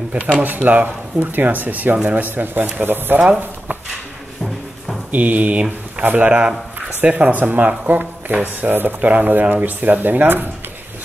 Empezamos la última sesión de nuestro encuentro doctoral y hablará Stefano San Marco, que es uh, doctorando de la Universidad de Milán.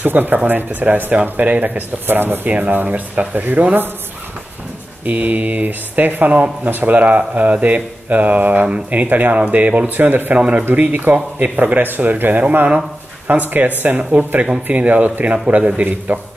Su contraponente será Esteban Pereira, que es doctorando aquí en la Universidad de Girona. Y Stefano nos hablará uh, de, uh, en italiano de evoluzione del fenomeno giuridico e progresso del genere umano, Hans Kelsen, oltre i confini della dottrina pura del diritto.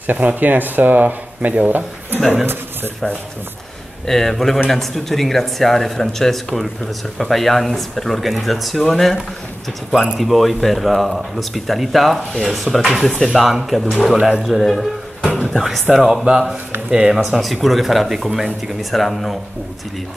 Stefano, tienes uh, media ora? Bene, perfetto. Eh, volevo innanzitutto ringraziare Francesco, il professor Papayanis per l'organizzazione, tutti quanti voi per uh, l'ospitalità e soprattutto Esteban che ha dovuto leggere tutta questa roba, eh, ma sono sicuro che farà dei commenti che mi saranno utili.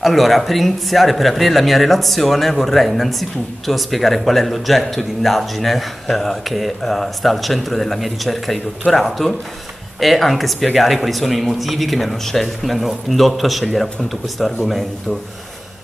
Allora, per iniziare, per aprire la mia relazione, vorrei innanzitutto spiegare qual è l'oggetto di indagine eh, che eh, sta al centro della mia ricerca di dottorato e anche spiegare quali sono i motivi che mi hanno, scel- mi hanno indotto a scegliere appunto questo argomento.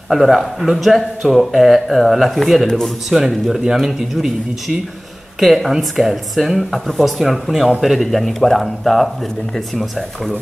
Allora, l'oggetto è eh, la teoria dell'evoluzione degli ordinamenti giuridici che Hans Kelsen ha proposto in alcune opere degli anni 40 del XX secolo.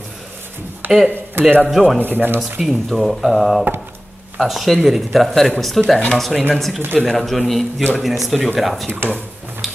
E le ragioni che mi hanno spinto uh, a scegliere di trattare questo tema sono innanzitutto delle ragioni di ordine storiografico,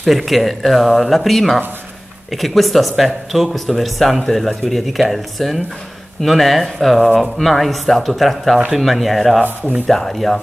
perché uh, la prima è che questo aspetto, questo versante della teoria di Kelsen, non è uh, mai stato trattato in maniera unitaria,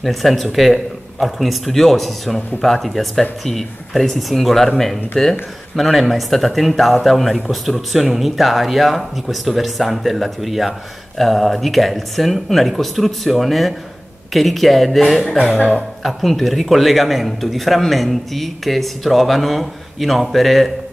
nel senso che alcuni studiosi si sono occupati di aspetti presi singolarmente, ma non è mai stata tentata una ricostruzione unitaria di questo versante della teoria uh, di Kelsen, una ricostruzione che richiede uh, appunto il ricollegamento di frammenti che si trovano in opere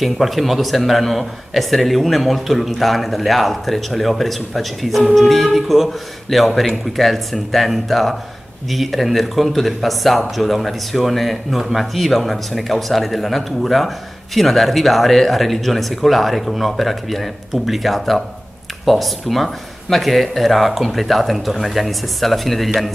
che in qualche modo sembrano essere le une molto lontane dalle altre, cioè le opere sul pacifismo giuridico, le opere in cui Kelsen tenta di rendere conto del passaggio da una visione normativa a una visione causale della natura, fino ad arrivare a Religione secolare, che è un'opera che viene pubblicata postuma, ma che era completata intorno agli anni, alla fine degli anni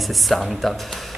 60.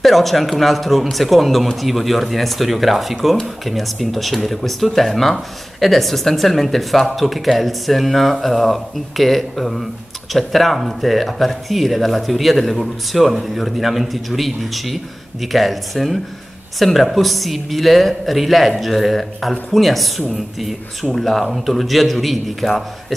Però c'è anche un, altro, un secondo motivo di ordine storiografico che mi ha spinto a scegliere questo tema, ed è sostanzialmente il fatto che Kelsen, uh, che um, cioè tramite, a partire dalla teoria dell'evoluzione degli ordinamenti giuridici di Kelsen, sembra possibile rileggere alcuni assunti sulla ontologia giuridica e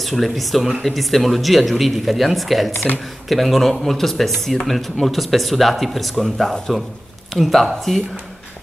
sull'epistemologia giuridica di Hans Kelsen che vengono molto, spessi, molto spesso dati per scontato. Infatti,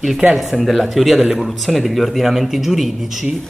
il Kelsen della teoria dell'evoluzione degli ordinamenti giuridici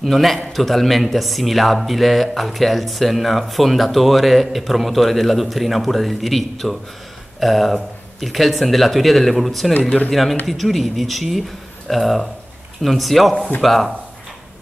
non è totalmente assimilabile al Kelsen fondatore e promotore della dottrina pura del diritto. Eh, il Kelsen della teoria dell'evoluzione degli ordinamenti giuridici eh, non si occupa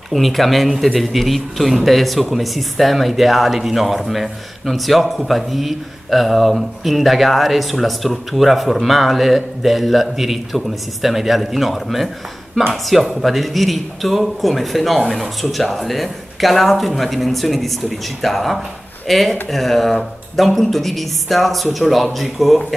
unicamente del diritto inteso come sistema ideale di norme, non si occupa di eh, indagare sulla struttura formale del diritto come sistema ideale di norme, ma si occupa del diritto come fenomeno sociale calato in una dimensione di storicità e eh, da un punto di vista sociologico e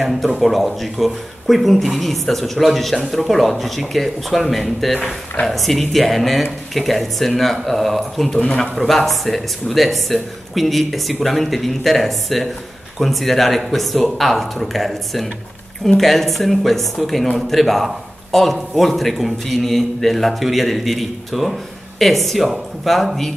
antropologico, quei punti di vista sociologici e antropologici che usualmente eh, si ritiene che Kelsen eh, appunto non approvasse, escludesse, quindi è sicuramente di interesse considerare questo altro Kelsen, un Kelsen questo che inoltre va oltre i confini della teoria del diritto e si occupa di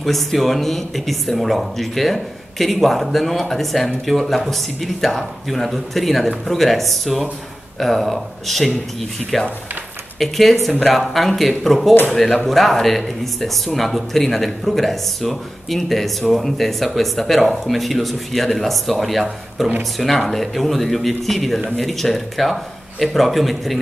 questioni epistemologiche che riguardano ad esempio la possibilità di una dottrina del progresso eh, scientifica e che sembra anche proporre, elaborare egli stesso una dottrina del progresso inteso, intesa questa però come filosofia della storia promozionale e uno degli obiettivi della mia ricerca è proprio mettere in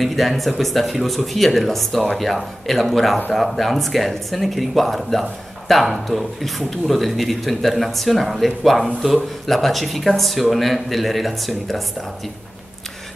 evidenza questa filosofia della storia elaborata da Hans Kelsen che riguarda tanto il futuro del diritto internazionale quanto la pacificazione delle relazioni tra stati.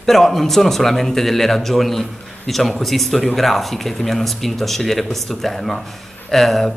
Però non sono solamente delle ragioni, diciamo così, storiografiche che mi hanno spinto a scegliere questo tema. Eh,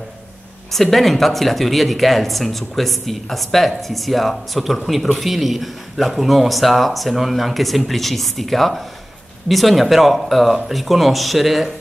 sebbene infatti la teoria di Kelsen su questi aspetti sia sotto alcuni profili lacunosa, se non anche semplicistica, Bisogna però eh, riconoscere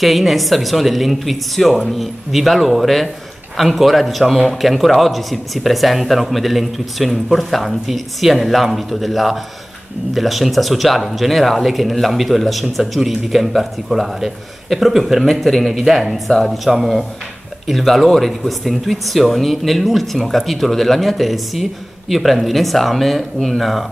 che in essa vi sono delle intuizioni di valore ancora, diciamo, che ancora oggi si, si presentano come delle intuizioni importanti sia nell'ambito della, della scienza sociale in generale che nell'ambito della scienza giuridica in particolare. E proprio per mettere in evidenza diciamo, il valore di queste intuizioni, nell'ultimo capitolo della mia tesi io prendo in esame un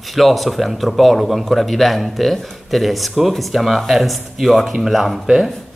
filosofo e antropologo ancora vivente tedesco che si chiama Ernst Joachim Lampe,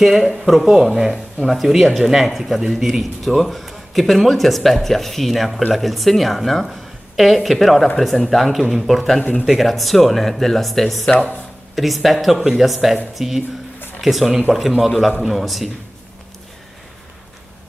che propone una teoria genetica del diritto che per molti aspetti è affine a quella kelseniana e che però rappresenta anche un'importante integrazione della stessa rispetto a quegli aspetti che sono in qualche modo lacunosi.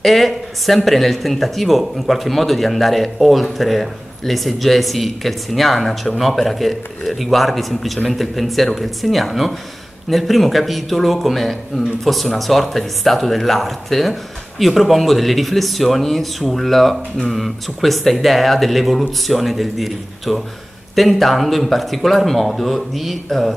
E sempre nel tentativo in qualche modo di andare oltre l'esegesi kelseniana, cioè un'opera che riguardi semplicemente il pensiero kelseniano, nel primo capitolo, come mh, fosse una sorta di stato dell'arte, io propongo delle riflessioni sul, mh, su questa idea dell'evoluzione del diritto tentando in particolar modo di eh,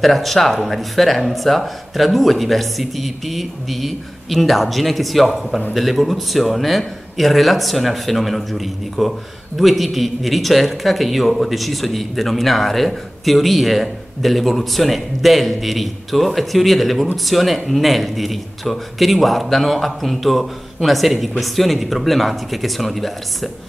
tracciare una differenza tra due diversi tipi di indagine che si occupano dell'evoluzione in relazione al fenomeno giuridico. Due tipi di ricerca che io ho deciso di denominare teorie dell'evoluzione del diritto e teorie dell'evoluzione nel diritto, che riguardano appunto una serie di questioni e di problematiche che sono diverse.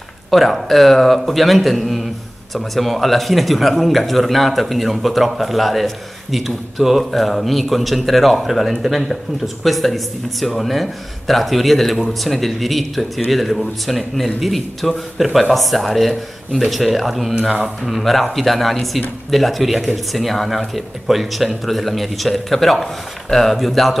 Ora, eh, ovviamente mh, insomma siamo alla fine di una lunga giornata, quindi non potrò parlare di tutto, eh, mi concentrerò prevalentemente appunto su questa distinzione tra teoria dell'evoluzione del diritto e teoria dell'evoluzione nel diritto, per poi passare invece ad una um, rapida analisi della teoria kelseniana, che è poi il centro della mia ricerca. Però eh, vi ho dato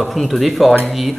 appunto dei fogli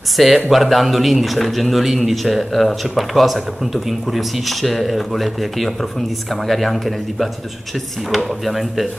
se guardando l'indice, leggendo l'indice, uh, c'è qualcosa che appunto vi incuriosisce e volete che io approfondisca magari anche nel dibattito successivo, ovviamente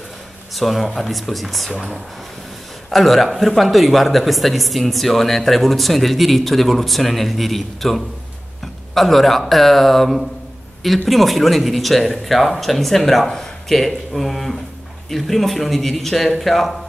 sono a disposizione. Allora, per quanto riguarda questa distinzione tra evoluzione del diritto ed evoluzione nel diritto, allora, uh, il primo filone di ricerca, cioè mi sembra che um, il primo filone di ricerca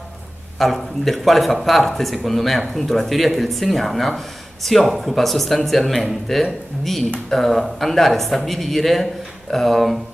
del quale fa parte secondo me appunto la teoria kelseniana, si occupa sostanzialmente di uh, andare a stabilire uh,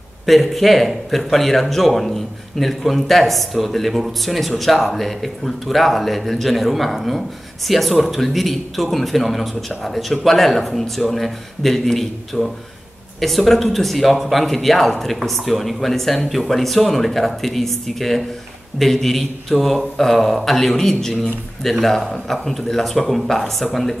perché, per quali ragioni nel contesto dell'evoluzione sociale e culturale del genere umano sia sorto il diritto come fenomeno sociale, cioè qual è la funzione del diritto. E soprattutto si occupa anche di altre questioni, come ad esempio quali sono le caratteristiche del diritto uh, alle origini della, appunto della sua comparsa, quando è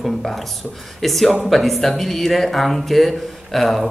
comparso, e si occupa di stabilire anche uh,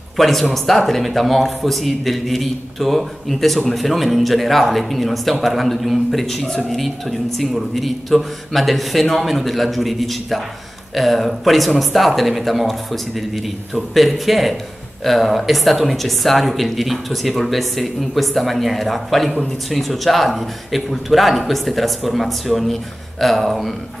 quali sono state le metamorfosi del diritto inteso come fenomeno in generale, quindi non stiamo parlando di un preciso diritto, di un singolo diritto, ma del fenomeno della giuridicità. Uh, quali sono state le metamorfosi del diritto? Perché Uh, è stato necessario che il diritto si evolvesse in questa maniera, quali condizioni sociali e culturali queste trasformazioni uh,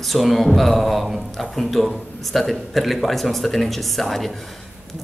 sono uh, appunto state, per le quali sono state necessarie,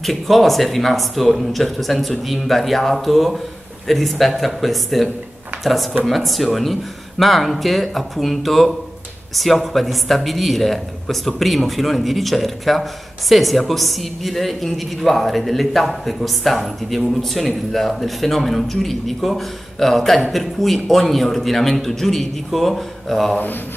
che cosa è rimasto in un certo senso di invariato rispetto a queste trasformazioni, ma anche appunto si occupa di stabilire questo primo filone di ricerca se sia possibile individuare delle tappe costanti di evoluzione del, del fenomeno giuridico eh, tali per cui ogni ordinamento giuridico eh,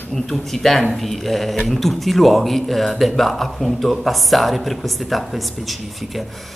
in tutti i tempi e in tutti i luoghi eh, debba appunto passare per queste tappe specifiche.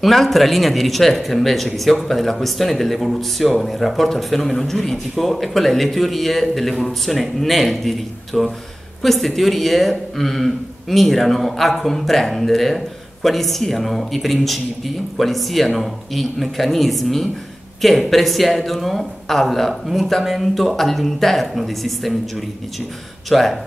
Un'altra linea di ricerca invece che si occupa della questione dell'evoluzione in rapporto al fenomeno giuridico è quella delle teorie dell'evoluzione nel diritto. Queste teorie mh, mirano a comprendere quali siano i principi, quali siano i meccanismi che presiedono al mutamento all'interno dei sistemi giuridici, cioè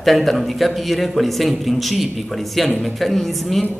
tentano di capire quali siano i principi, quali siano i meccanismi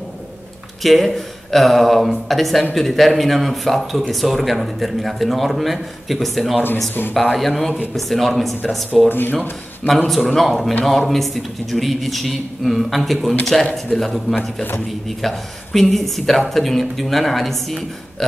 che Uh, ad esempio determinano il fatto che sorgano determinate norme, che queste norme scompaiano, che queste norme si trasformino, ma non solo norme, norme, istituti giuridici, mh, anche concetti della dogmatica giuridica. Quindi si tratta di, un, di un'analisi, uh,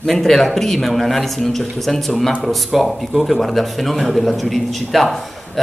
mentre la prima è un'analisi in un certo senso macroscopico che guarda al fenomeno della giuridicità uh,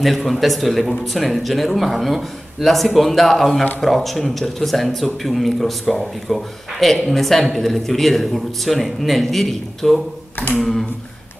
nel contesto dell'evoluzione del genere umano, La seconda ha un approccio in un certo senso più microscopico. È un esempio delle teorie dell'evoluzione nel diritto mh, mm,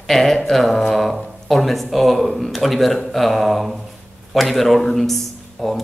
è uh, Olmes, uh, Oliver, uh, Oliver Holmes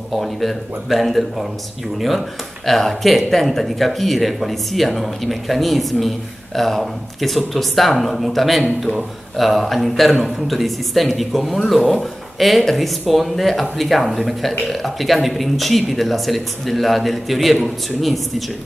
Oliver Wendell Holmes Jr., eh, che tenta di capire quali siano i meccanismi eh, che sottostanno al mutamento eh, all'interno appunto dei sistemi di common law e risponde applicando i, applicando i principi della della, delle teorie evoluzionistiche,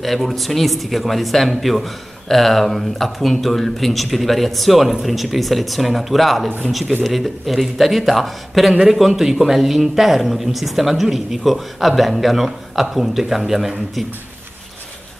evoluzionistiche come ad esempio ehm, appunto il principio di variazione, il principio di selezione naturale, il principio di ereditarietà, per rendere conto di come all'interno di un sistema giuridico avvengano appunto i cambiamenti.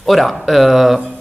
Ora, eh,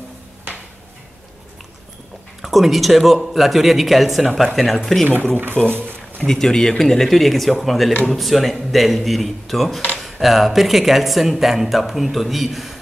come dicevo, la teoria di Kelsen appartiene al primo gruppo di teorie, quindi alle teorie che si occupano dell'evoluzione del diritto, eh, perché Kelsen tenta appunto di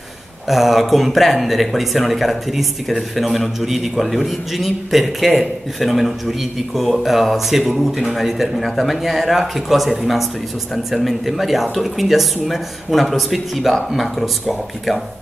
Uh, comprendere quali siano le caratteristiche del fenomeno giuridico alle origini, perché il fenomeno giuridico uh, si è evoluto in una determinata maniera, che cosa è rimasto di sostanzialmente invariato e quindi assume una prospettiva macroscopica.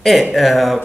E uh,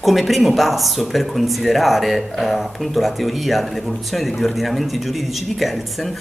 come primo passo per considerare appunto la teoria dell'evoluzione degli ordinamenti giuridici di Kelsen,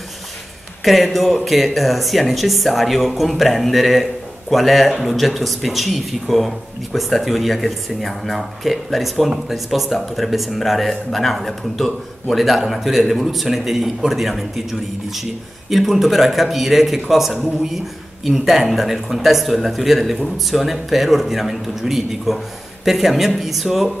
credo che sia necessario comprendere qual è l'oggetto specifico di questa teoria kelseniana, che la, rispon- la, risposta potrebbe sembrare banale, appunto vuole dare una teoria dell'evoluzione degli ordinamenti giuridici. Il punto però è capire che cosa lui intenda nel contesto della teoria dell'evoluzione per ordinamento giuridico, perché a mio avviso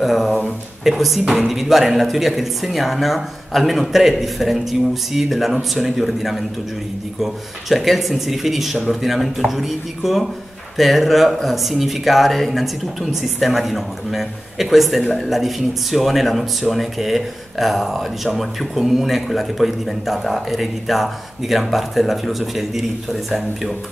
eh, è possibile individuare nella teoria kelseniana almeno tre differenti usi della nozione di ordinamento giuridico. Cioè Kelsen si riferisce all'ordinamento giuridico per eh, significare innanzitutto un sistema di norme e questa è la, la definizione, la nozione che eh, diciamo, è più comune, quella che poi è diventata eredità di gran parte della filosofia del diritto, ad esempio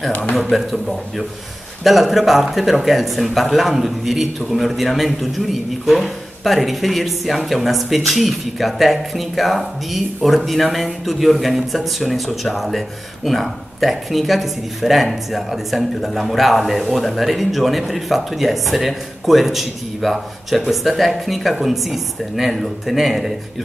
eh, Norberto Bobbio. Dall'altra parte però Kelsen, parlando di diritto come ordinamento giuridico, pare riferirsi anche a una specifica tecnica di ordinamento di organizzazione sociale, una tecnica che si differenzia ad esempio dalla morale o dalla religione per il fatto di essere coercitiva, cioè questa tecnica consiste nell'ottenere il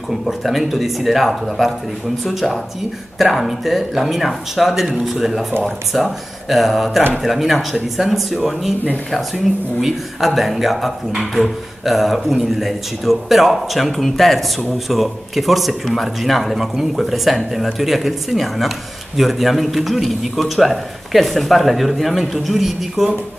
comportamento desiderato da parte dei consociati tramite la minaccia dell'uso della forza, eh, tramite la minaccia di sanzioni nel caso in cui avvenga appunto eh, un illecito. Però c'è anche un terzo uso che forse è più marginale ma comunque presente nella teoria kelseniana di ordinamento giuridico, cioè Kelsen parla di ordinamento giuridico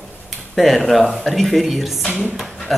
per riferirsi uh,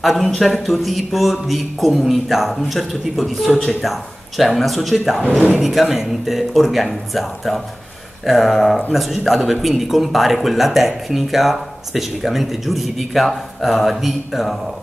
ad un certo tipo di comunità, ad un certo tipo di società, cioè una società giuridicamente organizzata. Uh, una società dove quindi compare quella tecnica specificamente giuridica uh, di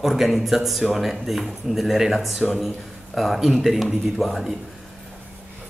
organizzazione dei, delle relazioni interindividuali.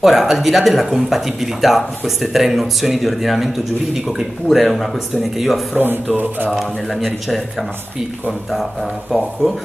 Ora, al di là della compatibilità di queste tre nozioni di ordinamento giuridico, che pure è una questione che io affronto uh, nella mia ricerca, ma qui conta uh, poco,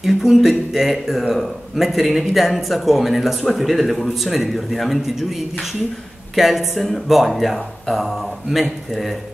il punto è uh, mettere in evidenza come nella sua teoria dell'evoluzione degli ordinamenti giuridici Kelsen voglia mettere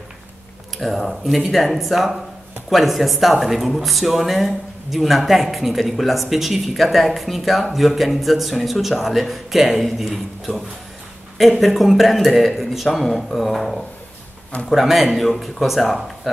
in evidenza quale sia stata l'evoluzione di una tecnica, di quella specifica tecnica di organizzazione sociale che è il diritto. E per comprendere, diciamo, uh, ancora meglio che cosa uh,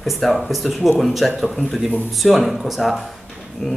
questa, questo suo concetto appunto di evoluzione, cosa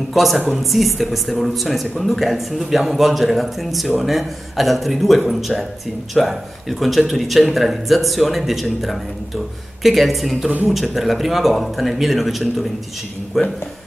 cosa consiste questa evoluzione secondo Kelsen, dobbiamo volgere l'attenzione ad altri due concetti, cioè il concetto di centralizzazione e decentramento, che Kelsen introduce per la prima volta nel 1925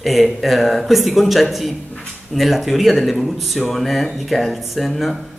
e eh, questi concetti nella teoria dell'evoluzione di Kelsen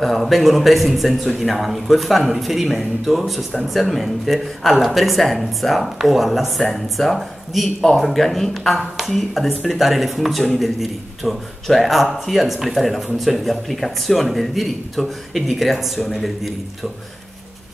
uh, vengono presi in senso dinamico e fanno riferimento sostanzialmente alla presenza o all'assenza di organi atti ad espletare le funzioni del diritto, cioè atti ad espletare la funzione di applicazione del diritto e di creazione del diritto.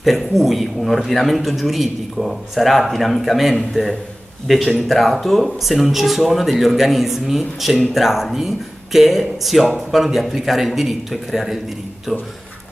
Per cui un ordinamento giuridico sarà dinamicamente decentrato se non ci sono degli organismi centrali che si occupano di applicare il diritto e creare il diritto.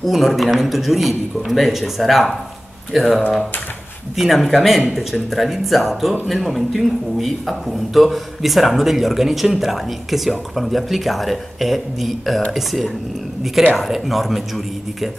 Un ordinamento giuridico invece sarà eh, dinamicamente centralizzato nel momento in cui appunto vi saranno degli organi centrali che si occupano di applicare e di, eh, e di creare norme giuridiche.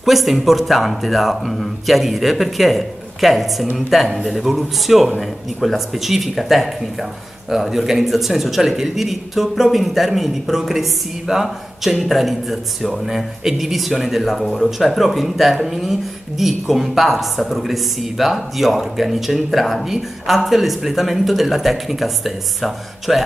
Questo è importante da mh, chiarire perché Kelsen intende l'evoluzione di quella specifica tecnica uh, di organizzazione sociale che è il diritto proprio in termini di progressiva centralizzazione e divisione del lavoro, cioè proprio in termini di comparsa progressiva di organi centrali atti all'espletamento della tecnica stessa, cioè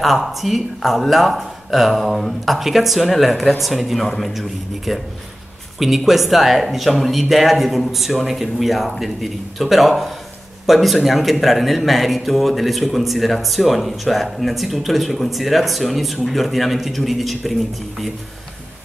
atti alla uh, applicazione e alla creazione di norme giuridiche. Quindi questa è diciamo, l'idea di evoluzione che lui ha del diritto, però poi bisogna anche entrare nel merito delle sue considerazioni, cioè innanzitutto le sue considerazioni sugli ordinamenti giuridici primitivi.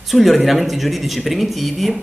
Sugli ordinamenti giuridici primitivi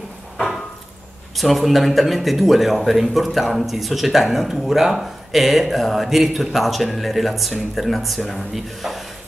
sono fondamentalmente due le opere importanti, Società e Natura e uh, Diritto e Pace nelle relazioni internazionali.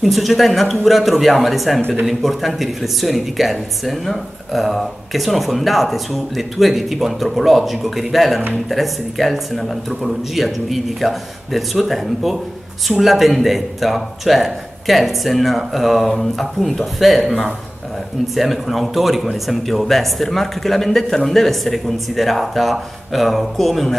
In Società e Natura troviamo ad esempio delle importanti riflessioni di Kelsen eh, che sono fondate su letture di tipo antropologico che rivelano l'interesse di Kelsen all'antropologia giuridica del suo tempo sulla vendetta, cioè Kelsen eh, appunto afferma eh, insieme con autori come ad esempio Westermark, che la vendetta non deve essere considerata eh, come una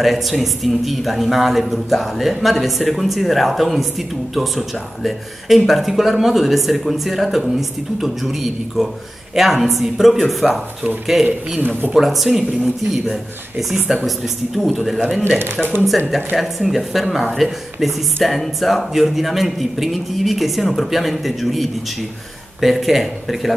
reazione istintiva, animale, brutale, ma deve essere considerata un istituto sociale. E in particolar modo deve essere considerata come un istituto giuridico. E anzi proprio il fatto che in popolazioni primitive esista questo istituto della vendetta consente a Kelsen di affermare l'esistenza di ordinamenti primitivi che siano propriamente giuridici perché? Perché la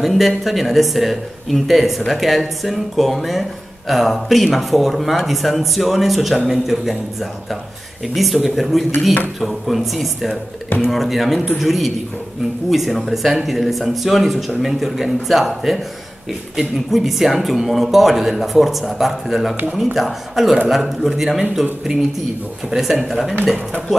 vendetta viene ad essere intesa da Kelsen come uh, prima forma di sanzione socialmente organizzata. E visto che per lui il diritto consiste in un ordinamento giuridico in cui siano presenti delle sanzioni socialmente organizzate, e in cui vi sia anche un monopolio della forza da parte della comunità, allora l'ordinamento primitivo che presenta la vendetta può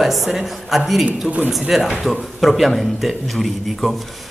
essere a diritto considerato propriamente giuridico.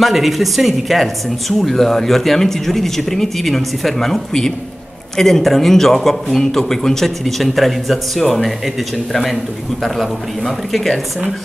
Ma le riflessioni di Kelsen sugli ordinamenti giuridici primitivi non si fermano qui ed entrano in gioco appunto quei concetti di centralizzazione e decentramento di cui parlavo prima, perché Kelsen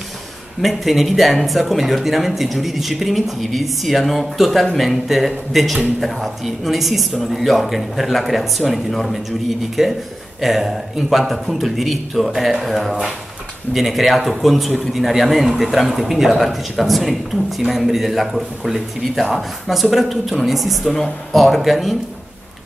mette in evidenza come gli ordinamenti giuridici primitivi siano totalmente decentrati, non esistono degli organi per la creazione di norme giuridiche, eh, in quanto appunto il diritto è... Eh, viene creato consuetudinariamente tramite quindi la partecipazione di tutti i membri della collettività, ma soprattutto non esistono organi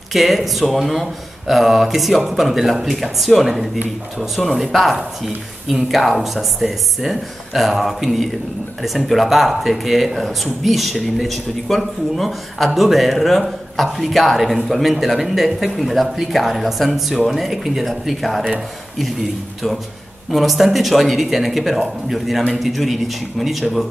che, sono, uh, che si occupano dell'applicazione del diritto, sono le parti in causa stesse, uh, quindi ad esempio la parte che uh, subisce l'illecito di qualcuno, a dover applicare eventualmente la vendetta e quindi ad applicare la sanzione e quindi ad applicare il diritto. Nonostante ciò, egli ritiene che però gli ordinamenti giuridici, come dicevo,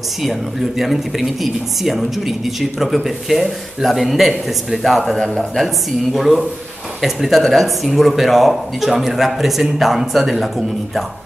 siano, gli ordinamenti primitivi siano giuridici proprio perché la vendetta espletata dal, dal singolo è espletata dal singolo però, diciamo, in rappresentanza della comunità.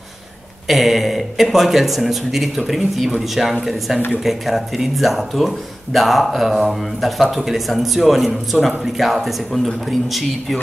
E, e, poi Kelsen sul diritto primitivo dice anche ad esempio che è caratterizzato da, um, dal fatto che le sanzioni non sono applicate secondo il principio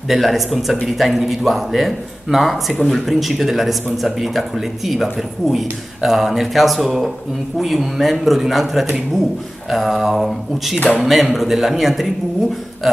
della responsabilità individuale ma secondo il principio della responsabilità collettiva per cui uh, nel caso in cui un membro di un'altra tribù uh, uccida un membro della mia tribù uh,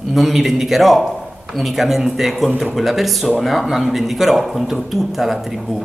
non mi vendicherò unicamente contro quella persona, ma mi vendicherò contro tutta la tribù.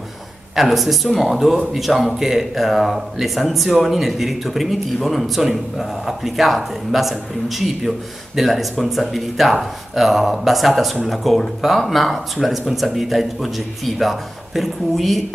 E allo stesso modo diciamo che uh, le sanzioni nel diritto primitivo non sono uh, applicate in base al principio della responsabilità uh, basata sulla colpa, ma sulla responsabilità oggettiva, per cui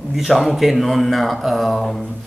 diciamo che non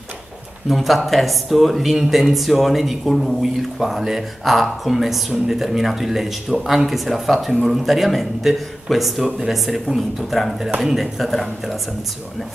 non fa testo l'intenzione di colui il quale ha commesso un determinato illecito, anche se l'ha fatto involontariamente, questo deve essere punito tramite la vendetta, tramite la sanzione.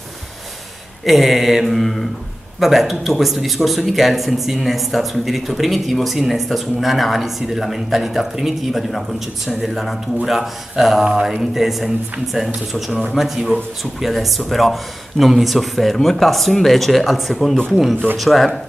E, ehm, Vabbè, tutto questo discorso di Kelsen si innesta sul diritto primitivo, si innesta su un'analisi della mentalità primitiva, di una concezione della natura eh, intesa in, in senso socio-normativo, su cui adesso però non mi soffermo. E passo invece al secondo punto, cioè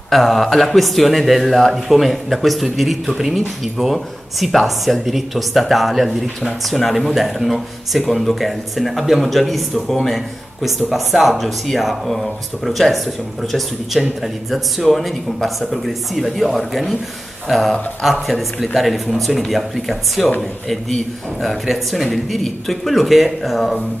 Uh, alla questione della, di come da questo diritto primitivo si passi al diritto statale, al diritto nazionale moderno, secondo Kelsen. Abbiamo già visto come questo passaggio sia, uh, questo processo sia un processo di centralizzazione, di comparsa progressiva di organi, uh, atti ad espletare le funzioni di applicazione e di uh, creazione del diritto e quello che ehm,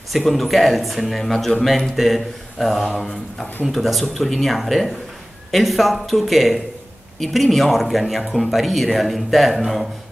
secondo Kelsen è maggiormente ehm, appunto da sottolineare è il fatto che i primi organi a comparire all'interno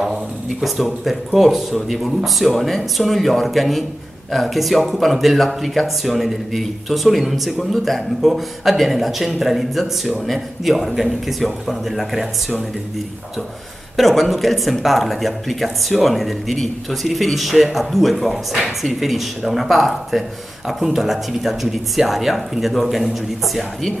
di questo percorso di evoluzione sono gli organi eh, che si occupano dell'applicazione del diritto. Solo in un secondo tempo avviene la centralizzazione di organi che si occupano della creazione del diritto. Però quando Kelsen parla di applicazione del diritto si riferisce a due cose, si riferisce da una parte appunto all'attività giudiziaria, quindi ad organi giudiziari,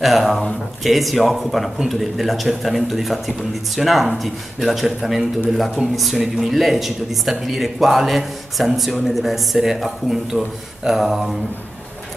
Ehm, che si occupano appunto de- dell'accertamento dei fatti condizionanti, dell'accertamento della commissione di un illecito, di stabilire quale sanzione deve essere appunto ehm,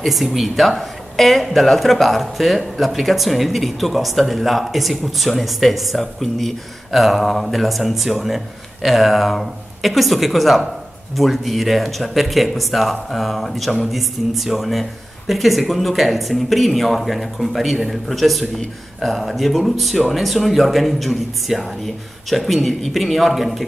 eseguita e dall'altra parte l'applicazione del diritto costa della esecuzione stessa, quindi uh, della sanzione. Uh, e questo che cosa vuol dire? Cioè perché questa uh, diciamo, distinzione? Perché secondo Kelsen i primi organi a comparire nel processo di, uh, di, evoluzione sono gli organi giudiziari, cioè quindi i primi organi che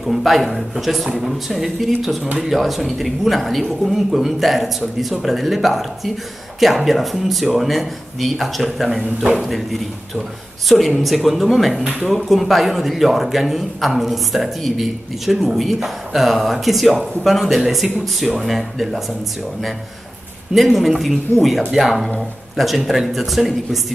compaiono nel processo di evoluzione del diritto sono, degli, sono i tribunali o comunque un terzo al di sopra delle parti che abbia la funzione di accertamento del diritto. Solo in un secondo momento compaiono degli organi amministrativi, dice lui, uh, che si occupano dell'esecuzione della sanzione. Nel momento in cui abbiamo la centralizzazione di questi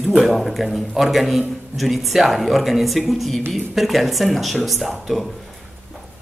due organi, organi giudiziari, organi esecutivi, per Kelsen nasce lo Stato,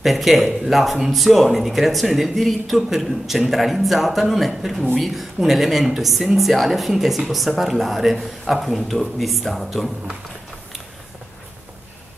perché la funzione di creazione del diritto per, centralizzata non è per lui un elemento essenziale affinché si possa parlare appunto di Stato.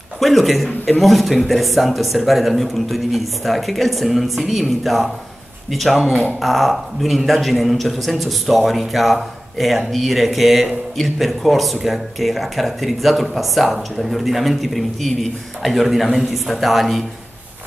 Quello che è molto interessante osservare dal mio punto di vista è che Kelsen non si limita diciamo, ad un'indagine in un certo senso storica e a dire che il percorso che ha, che ha caratterizzato il passaggio dagli ordinamenti primitivi agli ordinamenti statali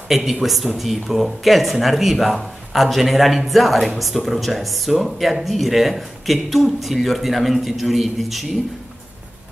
è di questo tipo. Kelsen arriva a generalizzare questo processo e a dire che tutti gli ordinamenti giuridici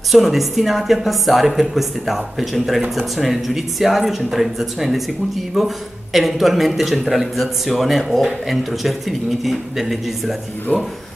sono destinati a passare per queste tappe, centralizzazione del giudiziario, centralizzazione dell'esecutivo, eventualmente centralizzazione o entro certi limiti del legislativo.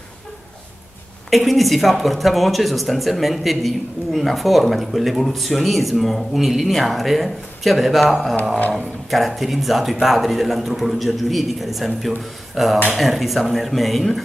E quindi si fa portavoce sostanzialmente di una forma di quell'evoluzionismo unilineare che aveva uh, caratterizzato i padri dell'antropologia giuridica, ad esempio uh, Henry Sumner Maine,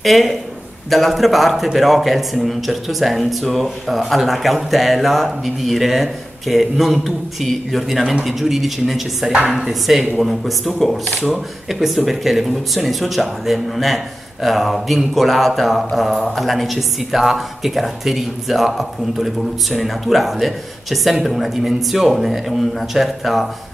e Dall'altra parte però Kelsen in un certo senso uh, ha la cautela di dire che non tutti gli ordinamenti giuridici necessariamente seguono questo corso e questo perché l'evoluzione sociale non è Uh, vincolata uh, alla necessità che caratterizza appunto l'evoluzione naturale, c'è sempre una dimensione e una certa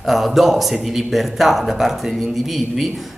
uh, dose di libertà da parte degli individui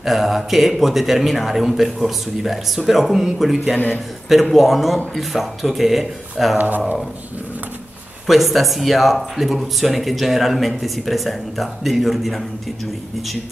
che può determinare un percorso diverso, però comunque lui tiene per buono il fatto che questa sia l'evoluzione che generalmente si presenta degli ordinamenti giuridici.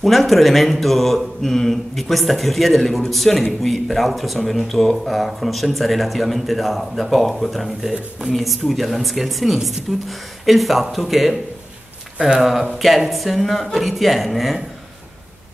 Un altro elemento mh, di questa teoria dell'evoluzione, di cui peraltro sono venuto a conoscenza relativamente da, da poco tramite i miei studi all'Hanskelsen Institute, è il fatto che uh, Kelsen ritiene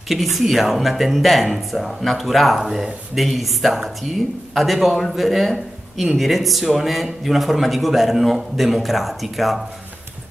che vi sia una tendenza naturale degli stati ad evolvere in direzione di una forma di governo democratica.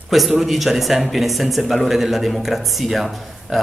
Questo lo dice ad esempio in Essenza e Valore della Democrazia, uh,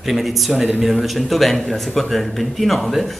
prima edizione del 1920, la seconda del 29,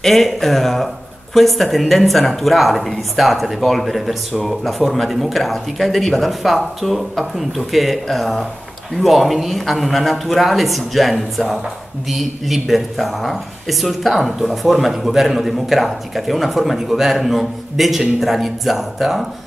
e uh, questa tendenza naturale degli stati ad evolvere verso la forma democratica deriva dal fatto appunto che uh, gli uomini hanno una naturale esigenza di libertà e soltanto la forma di governo democratica, che è una forma di governo decentralizzata,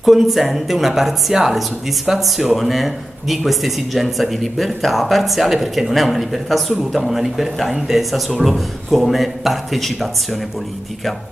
consente una parziale soddisfazione di questa esigenza di libertà, parziale perché non è una libertà assoluta, ma una libertà intesa solo come partecipazione politica.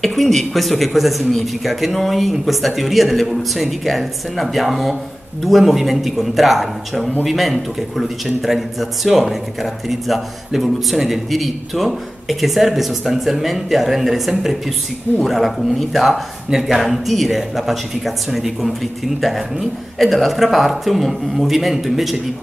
E quindi questo che cosa significa? Che noi in questa teoria dell'evoluzione di Kelsen abbiamo due movimenti contrari, cioè un movimento che è quello di centralizzazione che caratterizza l'evoluzione del diritto e che serve sostanzialmente a rendere sempre più sicura la comunità nel garantire la pacificazione dei conflitti interni e dall'altra parte un, mo- un movimento invece di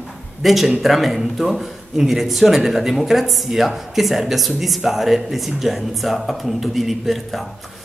decentramento in direzione della democrazia che serve a soddisfare l'esigenza appunto di libertà.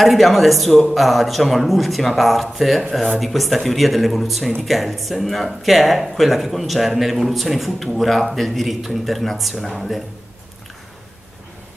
Arriviamo adesso a, diciamo, all'ultima parte eh, di questa teoria dell'evoluzione di Kelsen, che è quella che concerne l'evoluzione futura del diritto internazionale.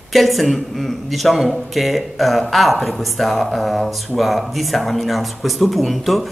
Kelsen mm, diciamo che eh, apre questa uh, sua disamina su questo punto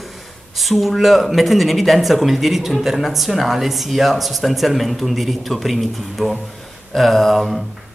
sul, mettendo in evidenza come il diritto internazionale sia sostanzialmente un diritto primitivo.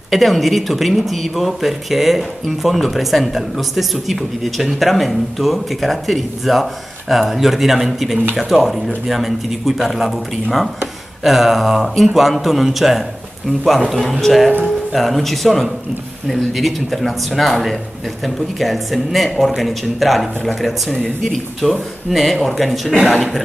Ed è un diritto primitivo perché in fondo presenta lo stesso tipo di decentramento che caratterizza uh, gli ordinamenti vendicatori, gli ordinamenti di cui parlavo prima, uh, in quanto non c'è, quanto non, c'è uh, non ci sono nel diritto internazionale del tempo di Kelsen né organi centrali per la creazione del diritto né organi centrali per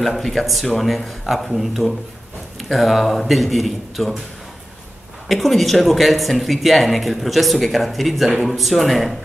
l'applicazione appunto del diritto. E come dicevo, Kelsen ritiene che il processo che caratterizza l'evoluzione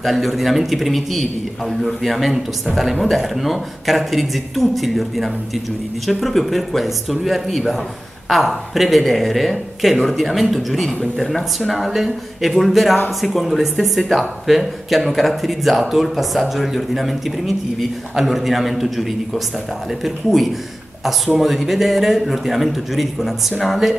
dagli ordinamenti primitivi all'ordinamento statale moderno caratterizzi tutti gli ordinamenti giuridici e proprio per questo lui arriva a prevedere che l'ordinamento giuridico internazionale evolverà secondo le stesse tappe che hanno caratterizzato il passaggio dagli ordinamenti primitivi all'ordinamento giuridico statale, per cui a suo modo di vedere l'ordinamento giuridico nazionale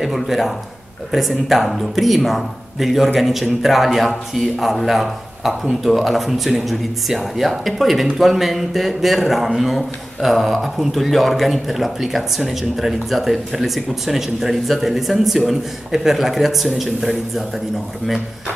evolverà presentando prima degli organi centrali atti alla, appunto, alla funzione giudiziaria e poi eventualmente verranno eh, appunto gli organi per l'applicazione centralizzata, per l'esecuzione centralizzata delle sanzioni e per la creazione centralizzata di norme.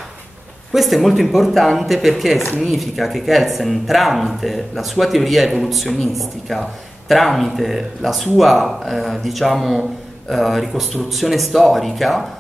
Questo è molto importante perché significa che Kelsen tramite la sua teoria evoluzionistica, tramite la sua eh, diciamo, eh, ricostruzione storica,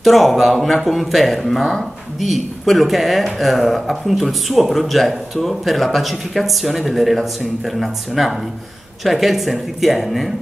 trova una conferma di quello che è eh, appunto il suo progetto per la pacificazione delle relazioni internazionali. Cioè Kelsen ritiene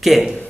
che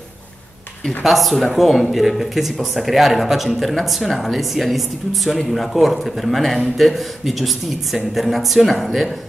il passo da compiere perché si possa creare la pace internazionale sia l'istituzione di una Corte permanente di giustizia internazionale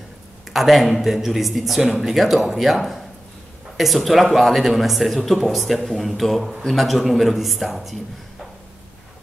avente giurisdizione obbligatoria e sotto la quale devono essere sottoposti appunto il maggior numero di stati.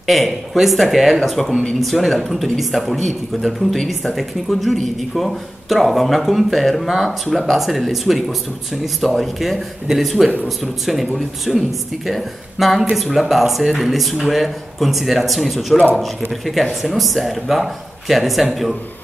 E questa che è la sua convinzione dal punto di vista politico e dal punto di vista tecnico-giuridico trova una conferma sulla base delle sue ricostruzioni storiche delle sue ricostruzioni evoluzionistiche, ma anche sulla base delle sue considerazioni sociologiche, perché Kelsen osserva che ad esempio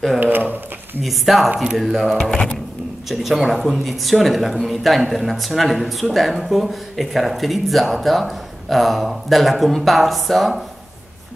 eh, gli stati del, cioè diciamo la condizione della comunità internazionale del suo tempo è caratterizzata uh, dalla comparsa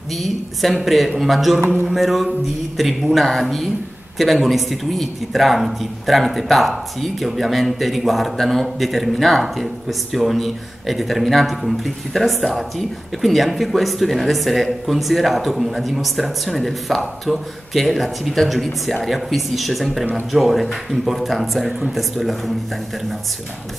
di sempre un maggior numero di tribunali che vengono istituiti tramite, tramite patti che ovviamente riguardano determinate questioni e determinati conflitti tra stati e quindi anche questo viene ad essere considerato come una dimostrazione del fatto che l'attività giudiziaria acquisisce sempre maggiore importanza nel contesto della comunità internazionale.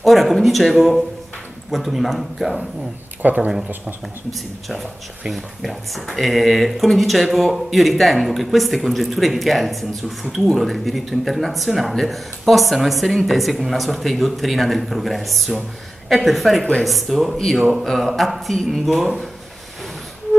Ora, come dicevo, quanto mi manca? 4 minuti, scusa. Sì, ce la faccio. Fingo. Grazie. E, come dicevo, io ritengo che queste congetture di Kelsen sul futuro del diritto internazionale possano essere intese come una sorta di dottrina del progresso. E per fare questo io uh, attingo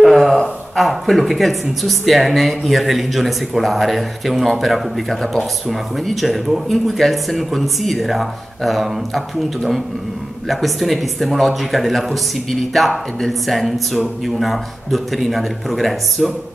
uh, a quello che Kelsen sostiene in Religione secolare, che è un'opera pubblicata postuma, come dicevo, in cui Kelsen considera ehm, appunto un, la questione epistemologica della possibilità e del senso di una dottrina del progresso,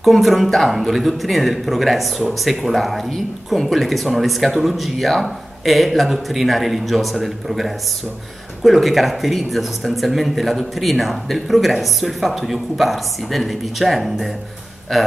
confrontando le dottrine del progresso secolari con quelle che sono l'escatologia e la dottrina religiosa del progresso. Quello che caratterizza sostanzialmente la dottrina del progresso è il fatto di occuparsi delle vicende eh,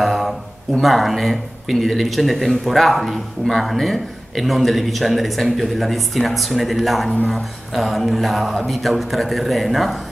umane, quindi delle vicende temporali umane, e non delle vicende, ad esempio, della destinazione dell'anima eh, nella vita ultraterrena,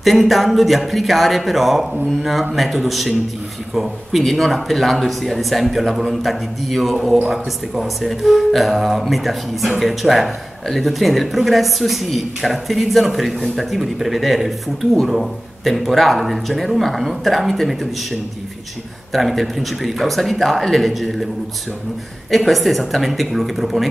tentando di applicare però un metodo scientifico, quindi non appellandosi ad esempio alla volontà di Dio o a queste cose uh, metafisiche, cioè le dottrine del progresso si caratterizzano per il tentativo di prevedere il futuro temporale del genere umano tramite metodi scientifici, tramite il principio di causalità e le leggi dell'evoluzione. E questo è esattamente quello che propone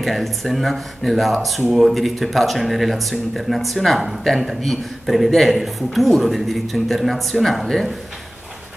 Kelsen nel suo diritto e pace nelle relazioni internazionali, tenta di prevedere il futuro del diritto internazionale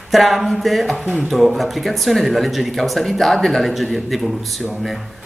tramite appunto l'applicazione della legge di causalità e della legge di evoluzione.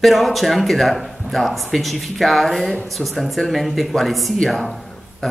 Però c'è anche da, da specificare sostanzialmente quale sia uh,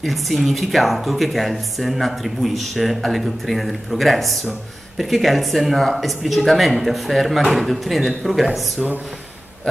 il significato che Kelsen attribuisce alle dottrine del progresso, perché Kelsen esplicitamente afferma che le dottrine del progresso uh,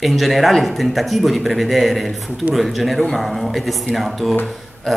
e in generale il tentativo di prevedere il futuro del genere umano è destinato uh,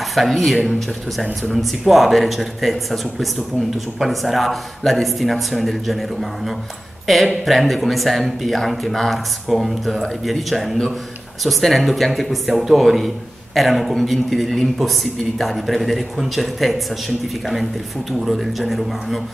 a fallire in un certo senso, non si può avere certezza su questo punto, su quale sarà la destinazione del genere umano e prende come esempi anche Marx, Comte e via dicendo, sostenendo che anche questi autori erano convinti dell'impossibilità di prevedere con certezza scientificamente il futuro del genere umano.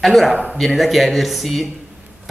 Allora viene da chiedersi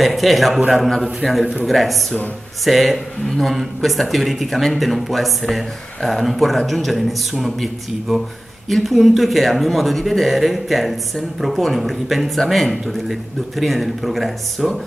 perché elaborare una dottrina del progresso se non, questa teoreticamente non può, essere, uh, non può raggiungere nessun obiettivo. Il punto è che a mio modo di vedere Kelsen propone un ripensamento delle dottrine del progresso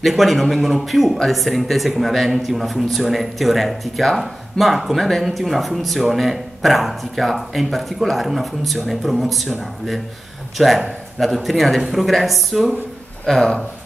le quali non vengono più ad essere intese come aventi una funzione teoretica, ma come aventi una funzione pratica e in particolare una funzione promozionale. Cioè la dottrina del progresso eh,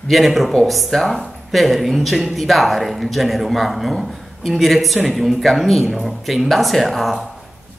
viene proposta per incentivare il genere umano in direzione di un cammino che in base a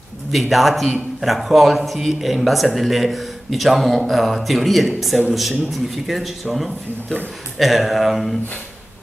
dei dati raccolti e in base a delle diciamo, uh, teorie pseudoscientifiche, ci sono, finito, ehm,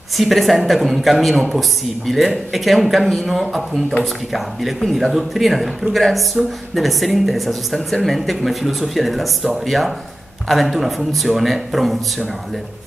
si presenta come un cammino possibile e che è un cammino appunto auspicabile. Quindi la dottrina del progresso deve essere intesa sostanzialmente come filosofia della storia avente una funzione promozionale.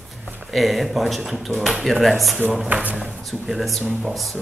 E poi c'è tutto il resto eh, su cui adesso non posso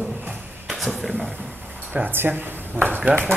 soffermarmi. Grazie, molto grazie.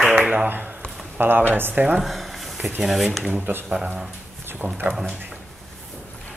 doy la palabra a Esteban, que tiene 20 minutos para su contraponencia.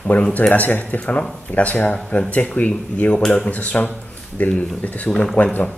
Bueno, muchas gracias Estefano, gracias Francesco y Diego por la organización del, de este segundo encuentro.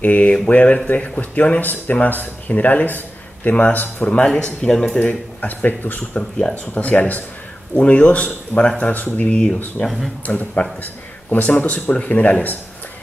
Eh, voy a ver tres cuestiones, temas generales, temas formales y finalmente aspectos sustanciales. Uno y dos van a estar subdivididos ¿ya? en dos partes. Comencemos entonces por los generales.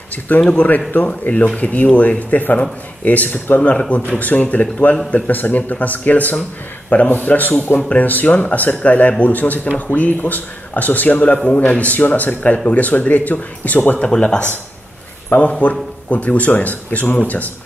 Si estoy en lo correcto, el objetivo de Stefano es efectuar una reconstrucción intelectual del pensamiento de Hans Kelsen para mostrar su comprensión acerca de la evolución de sistemas jurídicos, asociándola con una visión acerca del progreso del derecho y su apuesta por la paz. Vamos por contribuciones, que son muchas.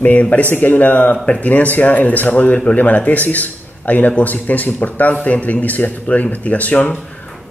Me parece que hay una pertinencia en el desarrollo del problema de la tesis, hay una consistencia importante entre el índice y la estructura de investigación,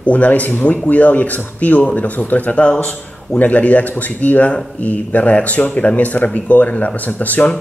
un análisis muy cuidado y exhaustivo de los autores tratados, una claridad expositiva y de redacción que también se replicó ahora en la presentación.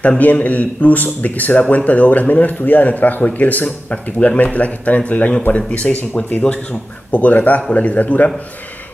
También el plus de que se da cuenta de obras menos estudiadas en el trabajo de Kelsen, particularmente las que están entre el año 46 y 52, que son poco tratadas por la literatura.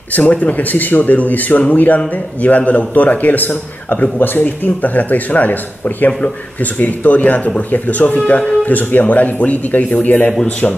Se muestra un ejercicio de erudición muy grande, llevando al autor a Kelsen a preocupaciones distintas de las tradicionales, por ejemplo, filosofía de historia, antropología filosófica, filosofía moral y política y teoría de la evolución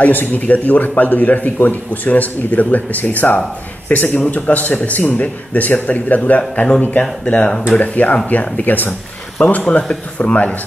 hay un significativo respaldo bibliográfico en discusiones y literatura especializada, pese a que en muchos casos se prescinde de cierta literatura canónica de la bibliografía amplia de Kelsen. Vamos con los aspectos formales.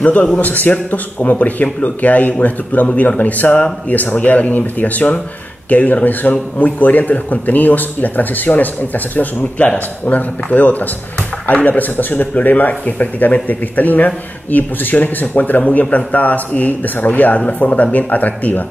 Noto algunos aciertos, como por ejemplo que hay una estructura muy bien organizada y desarrollada la línea de investigación, que hay una organización muy coherente de los contenidos y las transiciones entre las secciones son muy claras, unas respecto de otras. Hay una presentación del problema que es prácticamente cristalina y posiciones que se encuentran muy bien plantadas y desarrolladas de una forma también atractiva.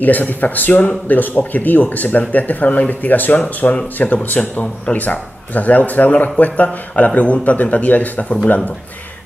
Y la satisfacción de los objetivos que se plantea Estefano en una investigación son 100% realizados. O sea, se da, se da una respuesta a la pregunta tentativa que se está formulando.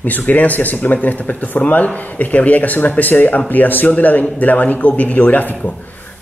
Mi sugerencia, simplemente en este aspecto formal, es que habría que hacer una especie de ampliación del abanico bibliográfico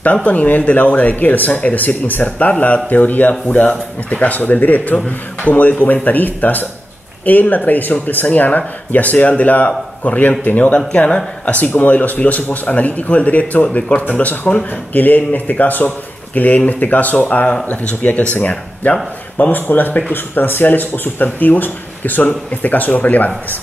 tanto a nivel de la obra de Kelsen, es decir, insertar la teoría pura, en este caso del derecho, como de comentaristas en la tradición kelseniana, ya sean de la corriente neocantiana, así como de los filósofos analíticos del derecho de corte anglosajón, que leen en este caso que leen en este caso a la filosofía kelseniana. ¿ya? Vamos con los aspectos sustanciales o sustantivos que son en este caso los relevantes.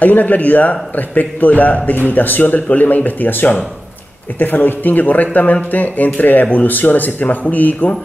Hay una claridad respecto de la delimitación del problema de investigación. Estefano distingue correctamente entre la evolución del sistema jurídico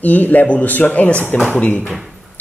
y la evolución en el sistema jurídico,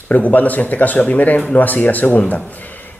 preocupándose en este caso de la primera y no así de la segunda.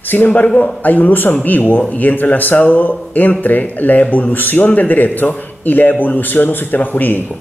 Sin embargo, hay un uso ambiguo y entrelazado entre la evolución del derecho y la evolución de un sistema jurídico.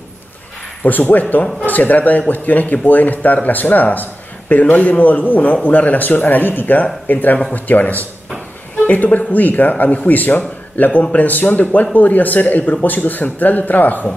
Por supuesto, se trata de cuestiones que pueden estar relacionadas, pero no hay de modo alguno una relación analítica entre ambas cuestiones. Esto perjudica, a mi juicio, la comprensión de cuál podría ser el propósito central del trabajo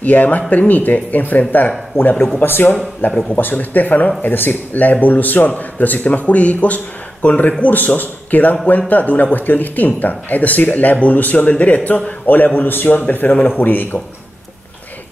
y además permite enfrentar una preocupación, la preocupación de Stefano, es decir, la evolución de los sistemas jurídicos, con recursos que dan cuenta de una cuestión distinta, es decir, la evolución del derecho o la evolución del fenómeno jurídico.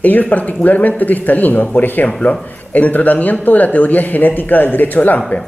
Ello es particularmente cristalino, por ejemplo, en el tratamiento de la teoría genética del derecho de Lampe,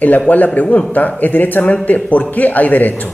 en la cual la pregunta es directamente ¿por qué hay derecho?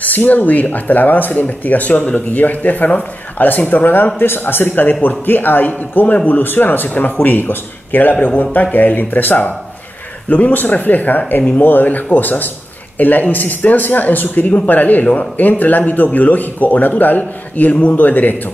Sin aludir hasta el avance de la investigación de lo que lleva Estefano a las interrogantes acerca de por qué hay y cómo evolucionan los sistemas jurídicos, que era la pregunta que a él le interesaba. Lo mismo se refleja, en mi modo de ver las cosas, en la insistencia en sugerir un paralelo entre el ámbito biológico o natural y el mundo del derecho.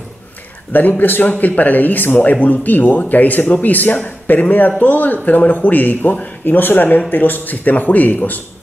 Da la impresión que el paralelismo evolutivo que ahí se propicia permea todo el fenómeno jurídico y no solamente los sistemas jurídicos.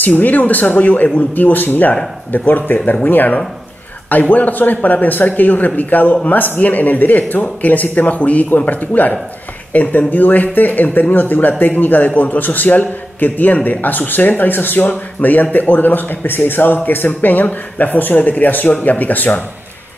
Si hubiera un desarrollo evolutivo similar, de corte darwiniano, hay buenas razones para pensar que ello es replicado más bien en el derecho que en el sistema jurídico en particular, entendido este en términos de una técnica de control social que tiende a su centralización mediante órganos especializados que desempeñan las funciones de creación y aplicación.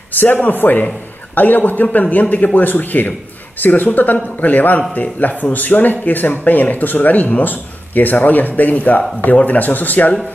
Sea como fuere, hay una cuestión pendiente que puede surgir. Si resulta tan relevante las funciones que desempeñan estos organismos, que desarrollan esta técnica de ordenación social,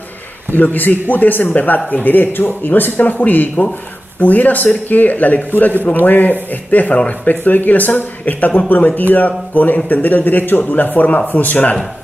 y lo que se discute es en verdad el derecho y no el sistema jurídico, pudiera ser que la lectura que promueve Estefano respecto de Kelsen está comprometida con entender el derecho de una forma funcional.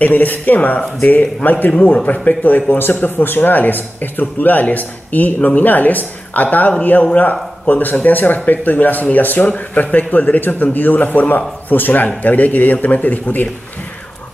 En el esquema de Michael Moore respecto de conceptos funcionales, estructurales y nominales, acá habría una condescendencia respecto de una asimilación respecto del derecho entendido de una forma funcional, que habría que evidentemente discutir.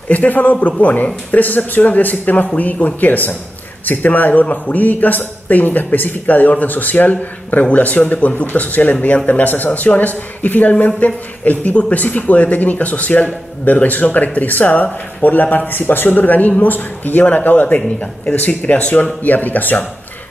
Estefano propone tres excepciones del sistema jurídico en Kelsen. Sistema de normas jurídicas, técnica específica de orden social, regulación de conductas sociales mediante amenazas de sanciones y finalmente el tipo específico de técnica social de organización caracterizada por la participación de organismos que llevan a cabo la técnica, es decir, creación y aplicación.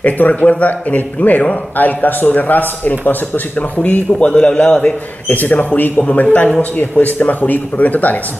Esto recuerda en el primero al caso de Ras en el concepto de sistema jurídico, cuando él hablaba de sistemas jurídicos momentáneos y después de sistemas jurídicos propiamente tales.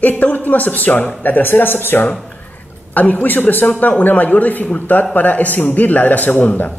Esta última excepción, la tercera excepción, a mi juicio presenta una mayor dificultad para escindirla de la segunda.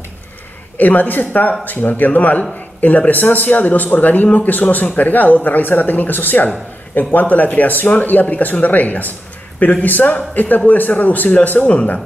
El matiz está, si no entiendo mal, en la presencia de los organismos que son los encargados de realizar la técnica social, en cuanto a la creación y aplicación de reglas. Pero quizá esta puede ser reducible a la segunda.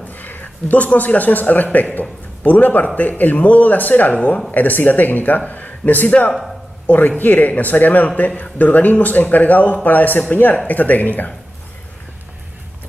Dos consideraciones al respecto. Por una parte, el modo de hacer algo, es decir, la técnica, necesita requiere necesariamente de organismos encargados para desempeñar esta técnica.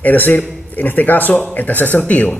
Es decir, en este caso, el tercer sentido.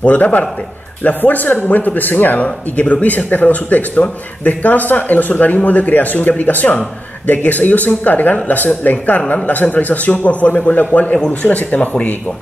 Por otra parte, la fuerza del argumento que señala y que propicia Stefano en su texto descansa en los organismos de creación y aplicación, ya que ellos se encargan, la, encarnan la centralización conforme con la cual evoluciona el sistema jurídico.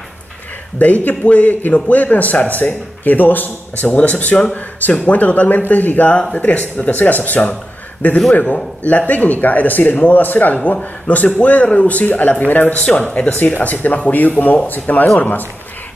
De ahí que, puede, que no puede pensarse que dos, la segunda excepción, se encuentra totalmente desligada de tres, la tercera excepción desde luego, la técnica, es decir, el modo de hacer algo, no se puede reducir a la primera versión, es decir, al sistema jurídico como sistema de normas.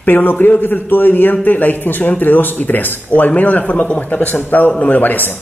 Pero no creo que es del todo evidente la distinción entre dos y tres, o al menos de la forma como está presentado no me lo parece.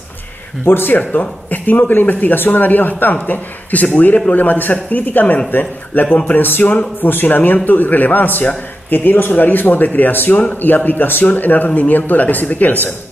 Por cierto, estimo que la investigación ganaría bastante si se pudiera problematizar críticamente la comprensión, funcionamiento y relevancia que tienen los organismos de creación y aplicación en el rendimiento de la tesis de Kelsen.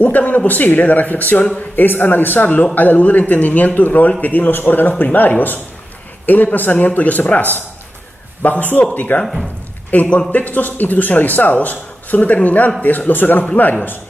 Un camino posible de reflexión es analizarlo a la luz del entendimiento y rol que tienen los órganos primarios en el pensamiento de Joseph Ras. Bajo su óptica, en contextos institucionalizados son determinantes los órganos primarios,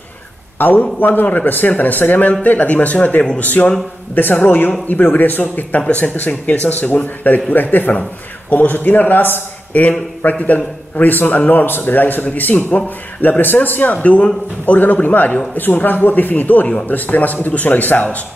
aun cuando no representan necesariamente las dimensiones de evolución, desarrollo y progreso que están presentes en Kelsen según la lectura de Stefano. Como sostiene Ras en Practical Reason and Norms del año 75, la presencia de un órgano primario es un rasgo definitorio de los sistemas institucionalizados.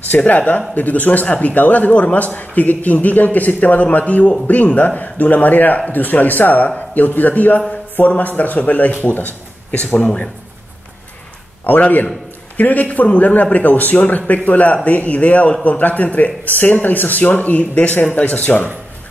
Se trata de instituciones aplicadoras de normas que, que, indican que el sistema normativo brinda de una manera institucionalizada y autoritativa formas de resolver las disputas que se formulen. Ahora bien, creo que hay que formular una precaución respecto a la de idea o el contraste entre centralización y descentralización.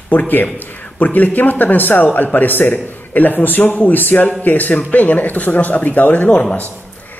¿Por qué? Porque el esquema está pensado, al parecer, en la función judicial que desempeñan estos órganos aplicadores de normas.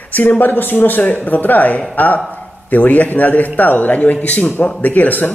Sin embargo, si uno se retrotrae a Teoría General del Estado del año 25 de Kelsen,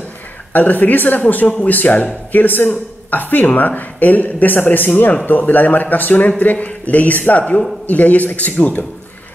al referirse a la función judicial, Kelsen afirma el desaparecimiento de la demarcación entre legislatio y leyes executio,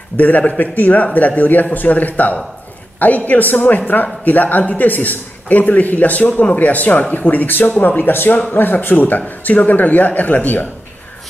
desde la perspectiva de la teoría de las funciones del Estado. Ahí Kelsen muestra que la antítesis entre legislación como creación y jurisdicción como aplicación no es absoluta, sino que en realidad es relativa.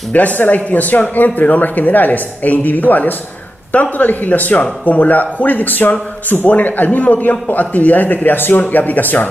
Gracias a la distinción entre normas generales e individuales, tanto la legislación como la jurisdicción suponen al mismo tiempo actividades de creación y aplicación.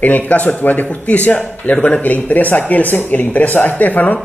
En el caso del Tribunal de Justicia, el órgano que le interesa a Kelsen y le interesa a Stefano,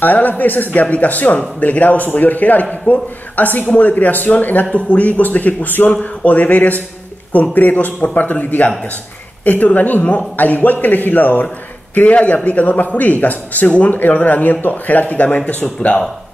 hará las veces de aplicación del grado superior jerárquico, así como de creación en actos jurídicos de ejecución o deberes concretos por parte de los litigantes. Este organismo, al igual que el legislador, crea y aplica normas jurídicas según el ordenamiento jerárquicamente estructurado.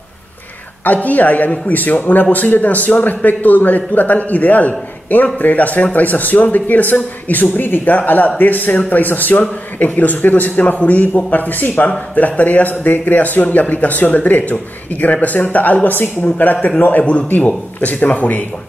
Aquí hay, a mi juicio, una posible tensión respecto de una lectura tan ideal entre la centralización de Kelsen y su crítica a la descentralización en que los sujetos del sistema jurídico participan de las tareas de creación y aplicación del derecho y que representa algo así como un carácter no evolutivo del sistema jurídico.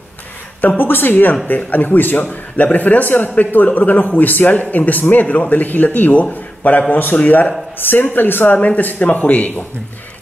Tampoco es evidente, a mi juicio, la preferencia respecto del órgano judicial en desmedro del legislativo para consolidar centralizadamente el sistema jurídico.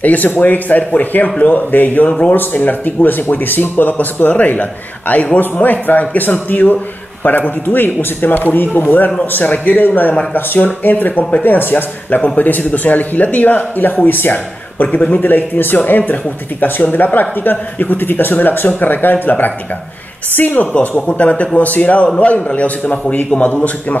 Ello se puede extraer, por ejemplo, de John Rawls en el artículo 55 del concepto de regla. Ahí Rawls muestra en qué sentido para constituir un sistema jurídico moderno se requiere de una demarcación entre competencias, la competencia institucional legislativa y la judicial, porque permite la distinción entre justificación de la práctica y justificación de la acción que recae entre la práctica. Sin los dos conjuntamente considerados, no hay en realidad un sistema jurídico maduro, un sistema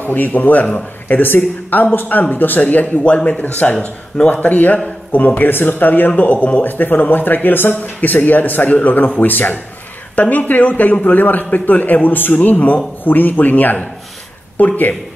jurídico moderno. Es decir, ambos ámbitos serían igualmente necesarios. No bastaría, como Kelsen lo está viendo, o como Estefano muestra a Kelsen, que sería necesario el órgano judicial. También creo que hay un problema respecto del evolucionismo jurídico lineal. ¿Por qué?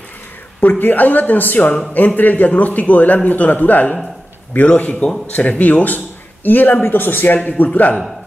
Porque hay una tensión entre el diagnóstico del ámbito natural, biológico, seres vivos, y el ámbito social y cultural,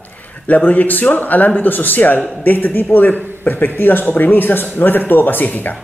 la proyección al ámbito social de este tipo de perspectivas o premisas no es del todo pacífica.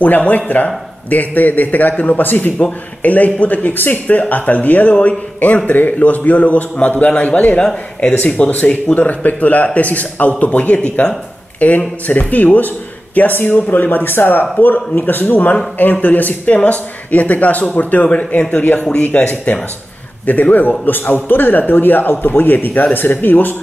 Una muestra de este, de este carácter no pacífico es la disputa que existe hasta el día de hoy entre los biólogos Maturana y Valera, es decir, cuando se discute respecto de la tesis autopoyética en seres vivos, que ha sido problematizada por Niklas Luhmann en teoría de sistemas y en este caso por Theober en teoría jurídica de sistemas. Desde luego, los autores de la teoría autopoyética de seres vivos,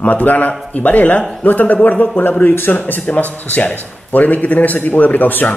Maturana y Varela, no están de acuerdo con la proyección en sistemas sociales. Por ende, hay que tener ese tipo de precaución.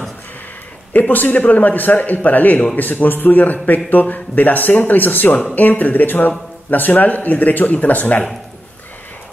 Es posible problematizar el paralelo que se construye respecto de la centralización entre el derecho nacional y el derecho internacional.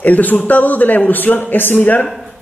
El resultado de la evolución es similar.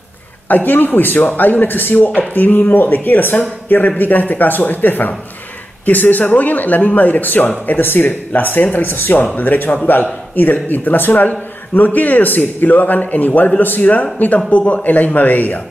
Aquí, en mi juicio, hay un excesivo optimismo de Kelsen que replica en este caso Stefano que se desarrollen en la misma dirección, es decir, la centralización del derecho natural y del internacional, no quiere decir que lo hagan en igual velocidad ni tampoco en la misma medida.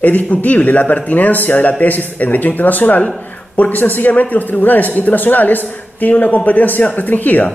Es discutible la pertinencia de la tesis en derecho internacional porque sencillamente los tribunales internacionales tienen una competencia restringida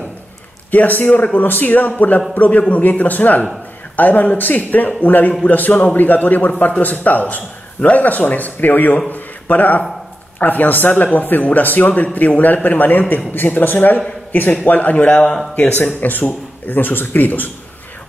que ha sido reconocida por la propia comunidad internacional. Además, no existe una vinculación obligatoria por parte de los estados. No hay razones, creo yo, para afianzar la configuración del Tribunal Permanente de Justicia Internacional, que es el cual añoraba Kelsen en, su, en sus escritos.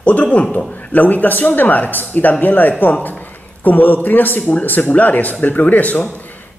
Otro punto, la ubicación de Marx y también la de Comte como doctrinas seculares del progreso,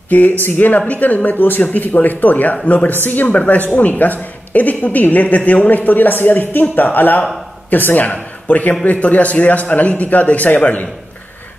que si bien aplican el método científico en la historia, no persiguen verdades únicas, es discutible desde una historia de las ideas distinta a la kelseniana. Por ejemplo, la historia de las ideas analíticas de Isaiah Berlin.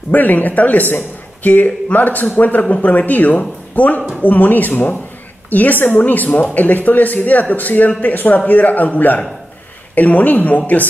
Berlin establece que Marx se encuentra comprometido con un monismo, y ese monismo en la historia de las ideas de Occidente es una piedra angular. El monismo que el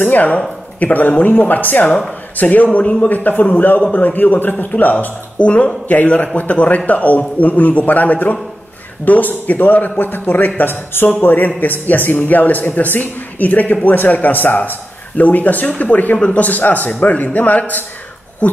que perdón, el monismo marxiano sería un monismo que está formulado comprometido con tres postulados. Uno, que hay una respuesta correcta o un único parámetro Dos, que todas las respuestas correctas son coherentes y asimilables entre sí. Y tres, que pueden ser alcanzadas. La ubicación que, por ejemplo, entonces hace Berlin de Marx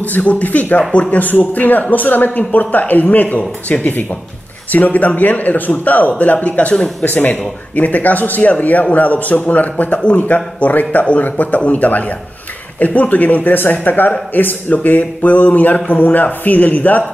se justifica porque en su doctrina no solamente importa el método científico, sino que también el resultado de la aplicación de ese método. Y en este caso sí habría una adopción por una respuesta única, correcta o una respuesta única válida. El punto que me interesa destacar es lo que puedo denominar como una fidelidad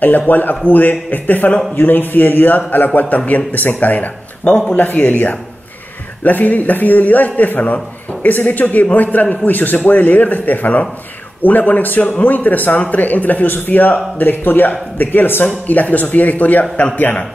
en la cual acude Estéfano y una infidelidad a la cual también desencadena. Vamos por la fidelidad. La, fidelidad de Estéfano es el hecho que muestra, mi juicio, se puede leer de Estéfano, una conexión muy interesante entre la filosofía de la historia de Kelsen y la filosofía de la historia kantiana.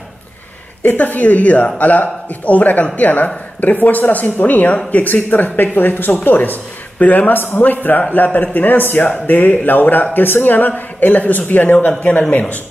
Esta fidelidad a la obra kantiana refuerza la sintonía que existe respecto de estos autores, pero además muestra la pertenencia de la obra kelseniana en la filosofía neocantiana al menos.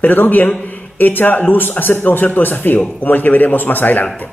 Pero también echa luz acerca de un cierto desafío, como el que veremos más adelante.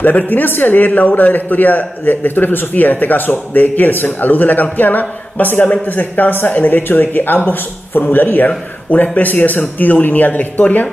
La pertinencia de leer la obra de la historia de, historia de filosofía, en este caso de Kelsen, a luz de la kantiana, básicamente se descansa en el hecho de que ambos formularían una especie de sentido lineal de la historia,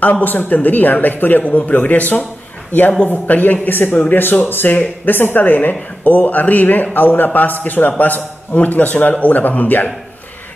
ambos entenderían la historia como un progreso y ambos buscarían que ese progreso se desencadene o arribe a una paz que es una paz multinacional o una paz mundial.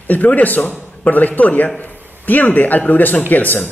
El progreso, perdón, la historia, tiende al progreso en Kelsen,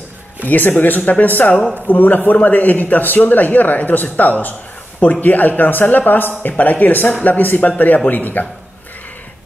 y ese progreso está pensado como una forma de evitación de la guerra entre los estados, porque alcanzar la paz es para Kelsen la principal tarea política.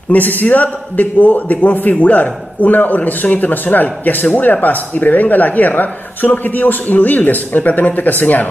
Necesidad de, configurar una organización internacional que asegure la paz y prevenga la guerra son objetivos inudibles en el planteamiento kelseniano,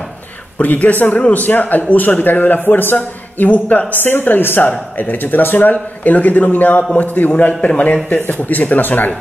porque Kelsen renuncia al uso arbitrario de la fuerza y busca centralizar el derecho internacional en lo que él denominaba como este Tribunal Permanente de Justicia Internacional.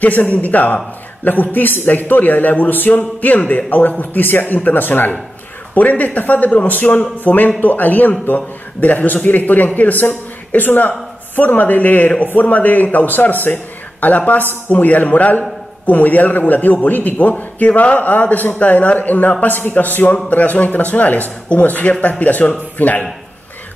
Kelsen indicaba, la, justicia, la historia de la evolución tiende a una justicia internacional. Por ende, esta faz de promoción, fomento, aliento de la filosofía y la historia en Kelsen es una forma de leer o forma de encauzarse a la paz como ideal moral, como ideal regulativo político, que va a desencadenar en una pacificación de relaciones internacionales, como cierta aspiración final.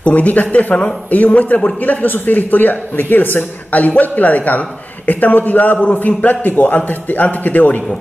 Como indica Stefano, ello muestra por qué la filosofía y la historia de Kelsen, al igual que la de Kant, está motivada por un fin práctico antes, antes que teórico.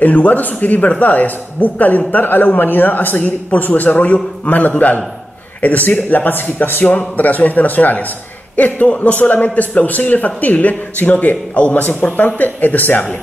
En lugar de sugerir verdades, busca alentar a la humanidad a seguir por su desarrollo más natural, es decir, la pacificación de relaciones internacionales. Esto no solamente es plausible y factible, sino que, aún más importante, es deseable.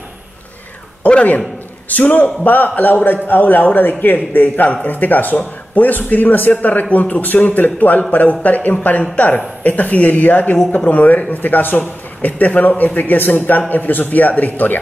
Ahora bien, si uno va a la obra, a la obra de, de Kant, en este caso, puede sugerir una cierta reconstrucción intelectual para buscar emparentar esta fidelidad que busca promover, en este caso, Stefano entre Kelsen y Kant en filosofía de la historia.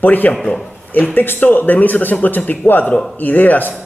Por ejemplo, el texto de 1784, Ideas,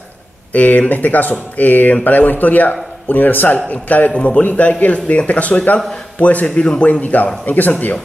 eh, en este caso, eh, para una historia universal en clave cosmopolita de Kelsen, en este caso de Kant, puede servir un buen indicador. ¿En qué sentido?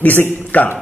Dice Kant,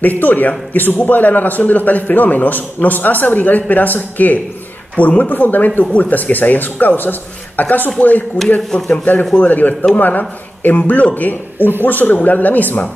la historia, que se ocupa de la narración de los tales fenómenos, nos hace abrigar esperanzas que, por muy profundamente ocultas que se en sus causas, acaso puede descubrir al contemplar el juego de la libertad humana en bloque un curso regular de la misma,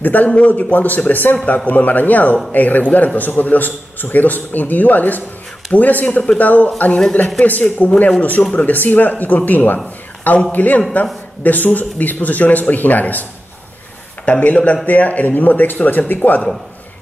de tal modo que cuando se presenta como enmarañado e irregular entre los ojos de los sujetos individuales, pudiera ser interpretado a nivel de la especie como una evolución progresiva y continua, aunque lenta, de sus disposiciones originales. También lo plantea en el mismo texto del 84,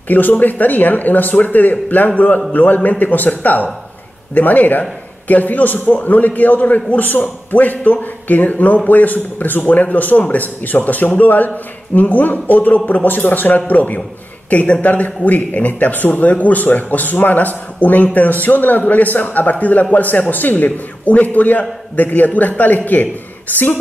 que los hombres estarían en una suerte de plan globalmente concertado, de manera que al filósofo no le queda otro recurso, puesto que no puede presuponer los hombres y su actuación global ningún otro propósito racional propio, que intentar descubrir en este absurdo de curso de las cosas humanas una intención de la naturaleza a partir de la cual sea posible una historia de criaturas tales que, sin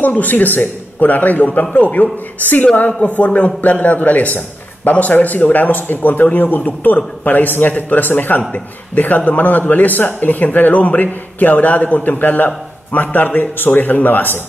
conducirse con arreglo a un plan propio, sí lo hagan conforme a un plan de la naturaleza Vamos a ver si logramos encontrar un hilo conductor para diseñar esta historia semejante, dejando en manos de la naturaleza el engendrar al hombre que habrá de contemplarla más tarde sobre esa misma base.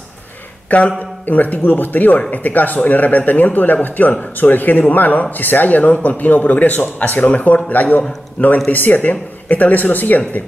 Kant, en un artículo posterior, en este caso en el replanteamiento de la cuestión sobre el género humano, si se halla o no en continuo progreso hacia lo mejor del año 97, establece lo siguiente.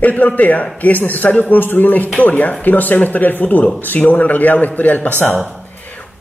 Él plantea que es necesario construir una historia que no sea una historia del futuro, sino una, en realidad una historia del pasado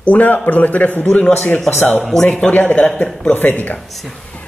una, perdón, una historia del futuro y no así del pasado, una historia de carácter profética.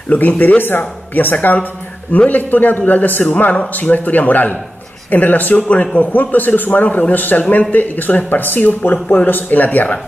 Lo que interesa, piensa Kant, no es la historia natural del ser humano, sino la historia moral, en relación con el conjunto de seres humanos reunidos socialmente y que son esparcidos por los pueblos en la tierra.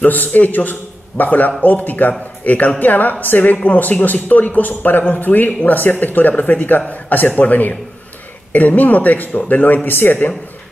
Los hechos, bajo la óptica eh, kantiana se ven como signos históricos para construir una cierta historia profética hacia el porvenir. En el mismo texto del 97,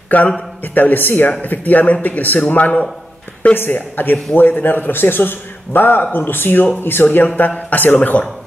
Kant establecía efectivamente que el ser humano, pese a que puede tener retrocesos, va conducido y se orienta hacia lo mejor.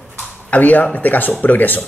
Había, en este caso, progreso.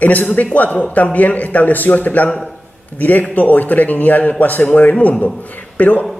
En el 74 también estableció este plan directo o historia lineal en el cual se mueve el mundo. Pero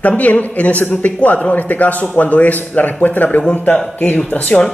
también en el 74, en este caso, cuando es la respuesta a la pregunta ¿qué ilustración?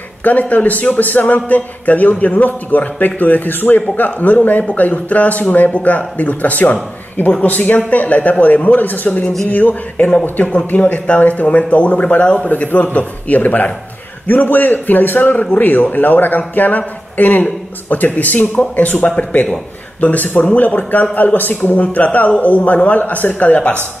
Kant estableció precisamente que había un diagnóstico respecto de que su época no era una época ilustrada, sino una época de ilustración. Y por consiguiente, la etapa de moralización del individuo era una cuestión continua que estaba en este momento aún no preparado, pero que pronto iba a preparar. Y uno puede finalizar el recorrido en la obra kantiana en el 85, en su paz perpetua, donde se formula por Kant algo así como un tratado o un manual acerca de la paz,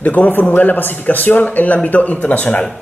de cómo formular la pacificación en el ámbito internacional.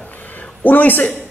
Uno dice,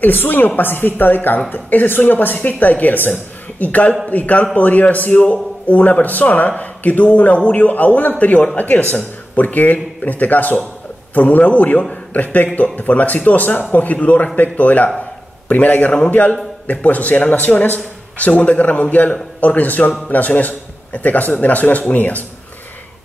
el sueño pacifista de Kant es el sueño pacifista de Kelsen. Y Kant, podría haber sido una persona que tuvo un augurio aún anterior a Kelsen, porque él, en este caso, formuló un augurio respecto, de forma exitosa, conjeturó respecto de la Primera Guerra Mundial, después Sociedad de las Naciones, Segunda Guerra Mundial, Organización de Naciones, en este caso de Naciones Unidas.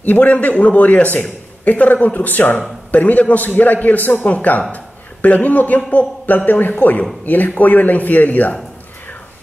Y por ende, uno podría decir, esta reconstrucción permite conciliar a Kelsen con Kant, pero al mismo tiempo plantea un escollo, y el escollo es la infidelidad.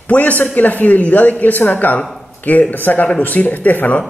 Puede ser que la fidelidad de Kelsen a Kant, que saca a relucir Stefano,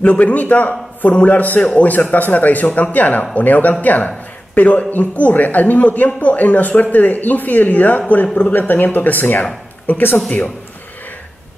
lo permita formularse o insertarse en la tradición kantiana o neocantiana, pero incurre al mismo tiempo en una suerte de infidelidad con el propio planteamiento kelseniano. ¿En qué sentido?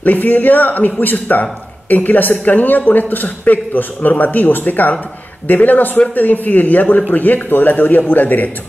La infidelidad, a mi juicio, está en que la cercanía con estos aspectos normativos de Kant devela una suerte de infidelidad con el proyecto de la teoría pura del derecho.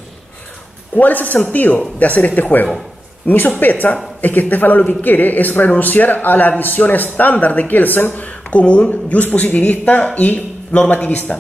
¿Cuál es el sentido de hacer este juego? Mi sospecha es que Stefano lo que quiere es renunciar a la visión estándar de Kelsen como un jus positivista y normativista.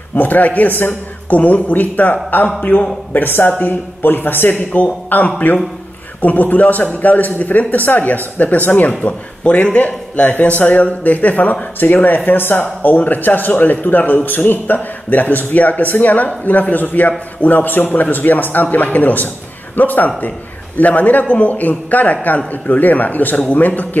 Mostrar a Kelsen como un jurista amplio, versátil, polifacético, amplio, con postulados aplicables en diferentes áreas del pensamiento. Por ende, la defensa de, de sería una defensa o un rechazo a la lectura reduccionista de la filosofía kelseniana y una filosofía, una opción por una filosofía más amplia, más generosa. No obstante, la manera como encara Kant el problema y los argumentos que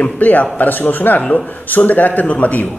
emplea para solucionarlo son de carácter normativo.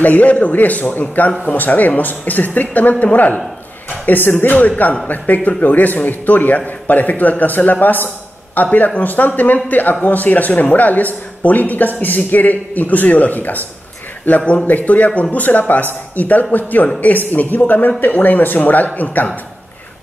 La idea de progreso en Kant, como sabemos, es estrictamente moral. El sendero de Kant respecto al progreso en la historia para efecto de alcanzar la paz apela constantemente a consideraciones morales, políticas y, si se quiere, incluso ideológicas. La, historia conduce a la paz y tal cuestión es inequívocamente una dimensión moral en Kant.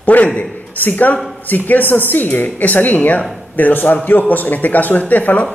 Por ende, si, Kant, Kelsen sigue esa línea, desde los anteojos, en este caso de Stefano,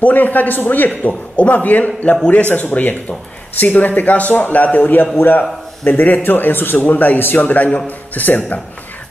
pone en jaque su proyecto, o más bien la pureza de su proyecto. Cito en este caso la teoría pura del derecho en su segunda edición del año 60.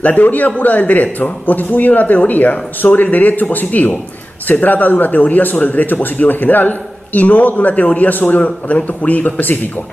La teoría pura del derecho constituye una teoría sobre el derecho positivo. Se trata de una teoría sobre el derecho positivo en general y no de una teoría sobre un ordenamiento jurídico específico.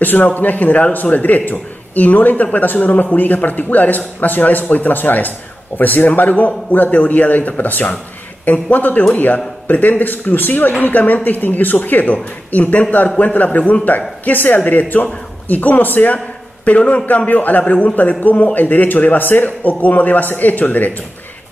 Es una doctrina general sobre el derecho y no la interpretación de normas jurídicas particulares, nacionales o internacionales. Ofrece, sin embargo, una teoría de la interpretación. En cuanto a teoría, pretende exclusiva y únicamente distinguir su objeto. Intenta dar cuenta de la pregunta ¿qué sea el derecho? y cómo sea pero no en cambio a la pregunta de cómo el derecho deba ser o cómo deba ser hecho el derecho.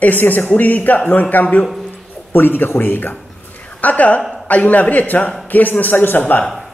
Es ciencia jurídica, no en cambio política jurídica. Acá hay una brecha que es necesario salvar.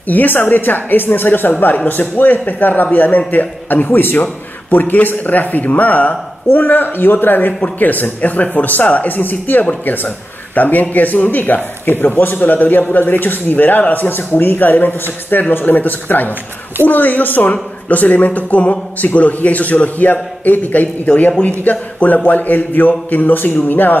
Y esa brecha es necesario salvar y no se puede despejar rápidamente, a mi juicio, porque es reafirmada una y otra vez por Kelsen, es reforzada, es insistida por Kelsen. También se indica que el propósito de la teoría pura del derecho es liberar a la ciencia jurídica de elementos externos, elementos extraños. Uno de ellos son los elementos como psicología y sociología, ética y, teoría política, con la cual él vio que no se iluminaba,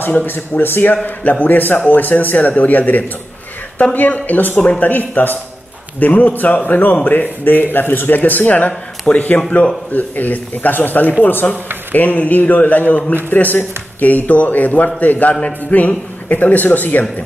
sino que se escurecía la pureza o esencia de la teoría del derecho. También en los comentaristas de mucho renombre de la filosofía kelseniana, por ejemplo, el, caso de Stanley Paulson, en el libro del año 2013 que editó Duarte, Garner y Green, establece lo siguiente.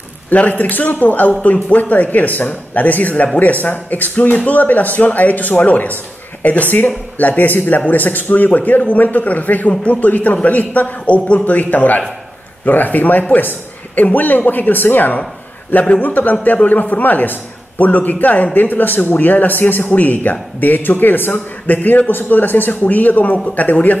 La restricción autoimpuesta de Kelsen, la tesis de la pureza, excluye toda apelación a hechos o valores. Es decir, la tesis de la pureza excluye cualquier argumento que refleje un punto de vista naturalista o un punto de vista moral. Lo reafirma después. En buen lenguaje kelseniano, la pregunta plantea problemas formales. por lo que caen dentro de la seguridad de la ciencia jurídica. De hecho, Kelsen describe el concepto de la ciencia jurídica como categorías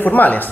formales.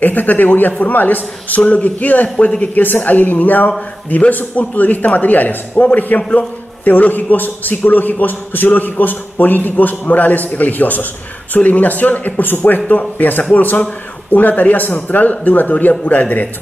Estas categorías formales son lo que queda después de que Kelsen haya eliminado diversos puntos de vista materiales, como por ejemplo teológicos, psicológicos, sociológicos, políticos, morales y religiosos. Su eliminación es, por supuesto, piensa Paulson, una tarea central de una teoría pura del derecho.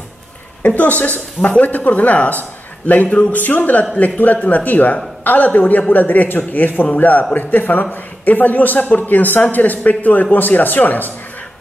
Entonces, bajo estas coordenadas, la introducción de la lectura alternativa a la teoría pura del derecho que es formulada por Stefano es valiosa porque ensancha el espectro de consideraciones,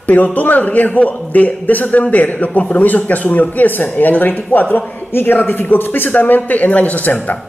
pero toma el riesgo de desatender los compromisos que asumió Kelsen en el año 34 y que ratificó explícitamente en el año 60.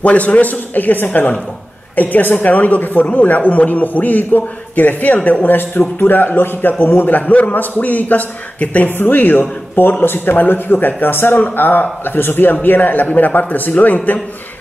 ¿Cuáles son esos? El Kelsen canónico. El Kelsen canónico que formula un monismo jurídico que defiende una estructura lógica común de las normas jurídicas que está influido por los sistemas lógicos que alcanzaron a la filosofía en Viena en la primera parte del siglo XX,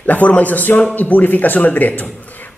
la formalización y purificación del derecho.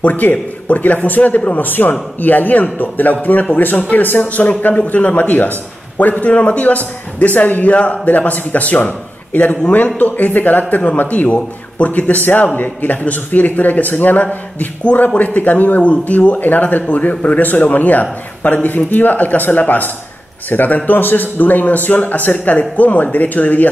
¿Por qué? Porque las funciones de promoción y aliento de la doctrina del progreso en Kelsen son en cambio cuestiones normativas. ¿Cuáles cuestiones normativas? De esa habilidad de la pacificación. El argumento es de carácter normativo porque es deseable que la filosofía y la historia kelseniana discurra por este camino evolutivo en aras del progreso de la humanidad, para en definitiva alcanzar la paz. Se trata entonces de una dimensión acerca de cómo el derecho debería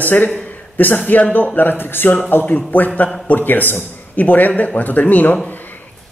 ser, desafiando la restricción autoimpuesta por Kelsen. Y por ende, con esto termino,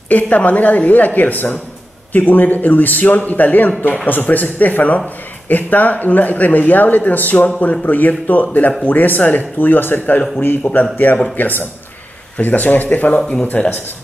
esta manera de leer a Kelsen, que con erudición y talento nos ofrece Stefano, está en una irremediable tensión con el proyecto de la pureza del estudio acerca de lo jurídico planteado por Kelsen. Felicitaciones, Estefano, y muchas gracias.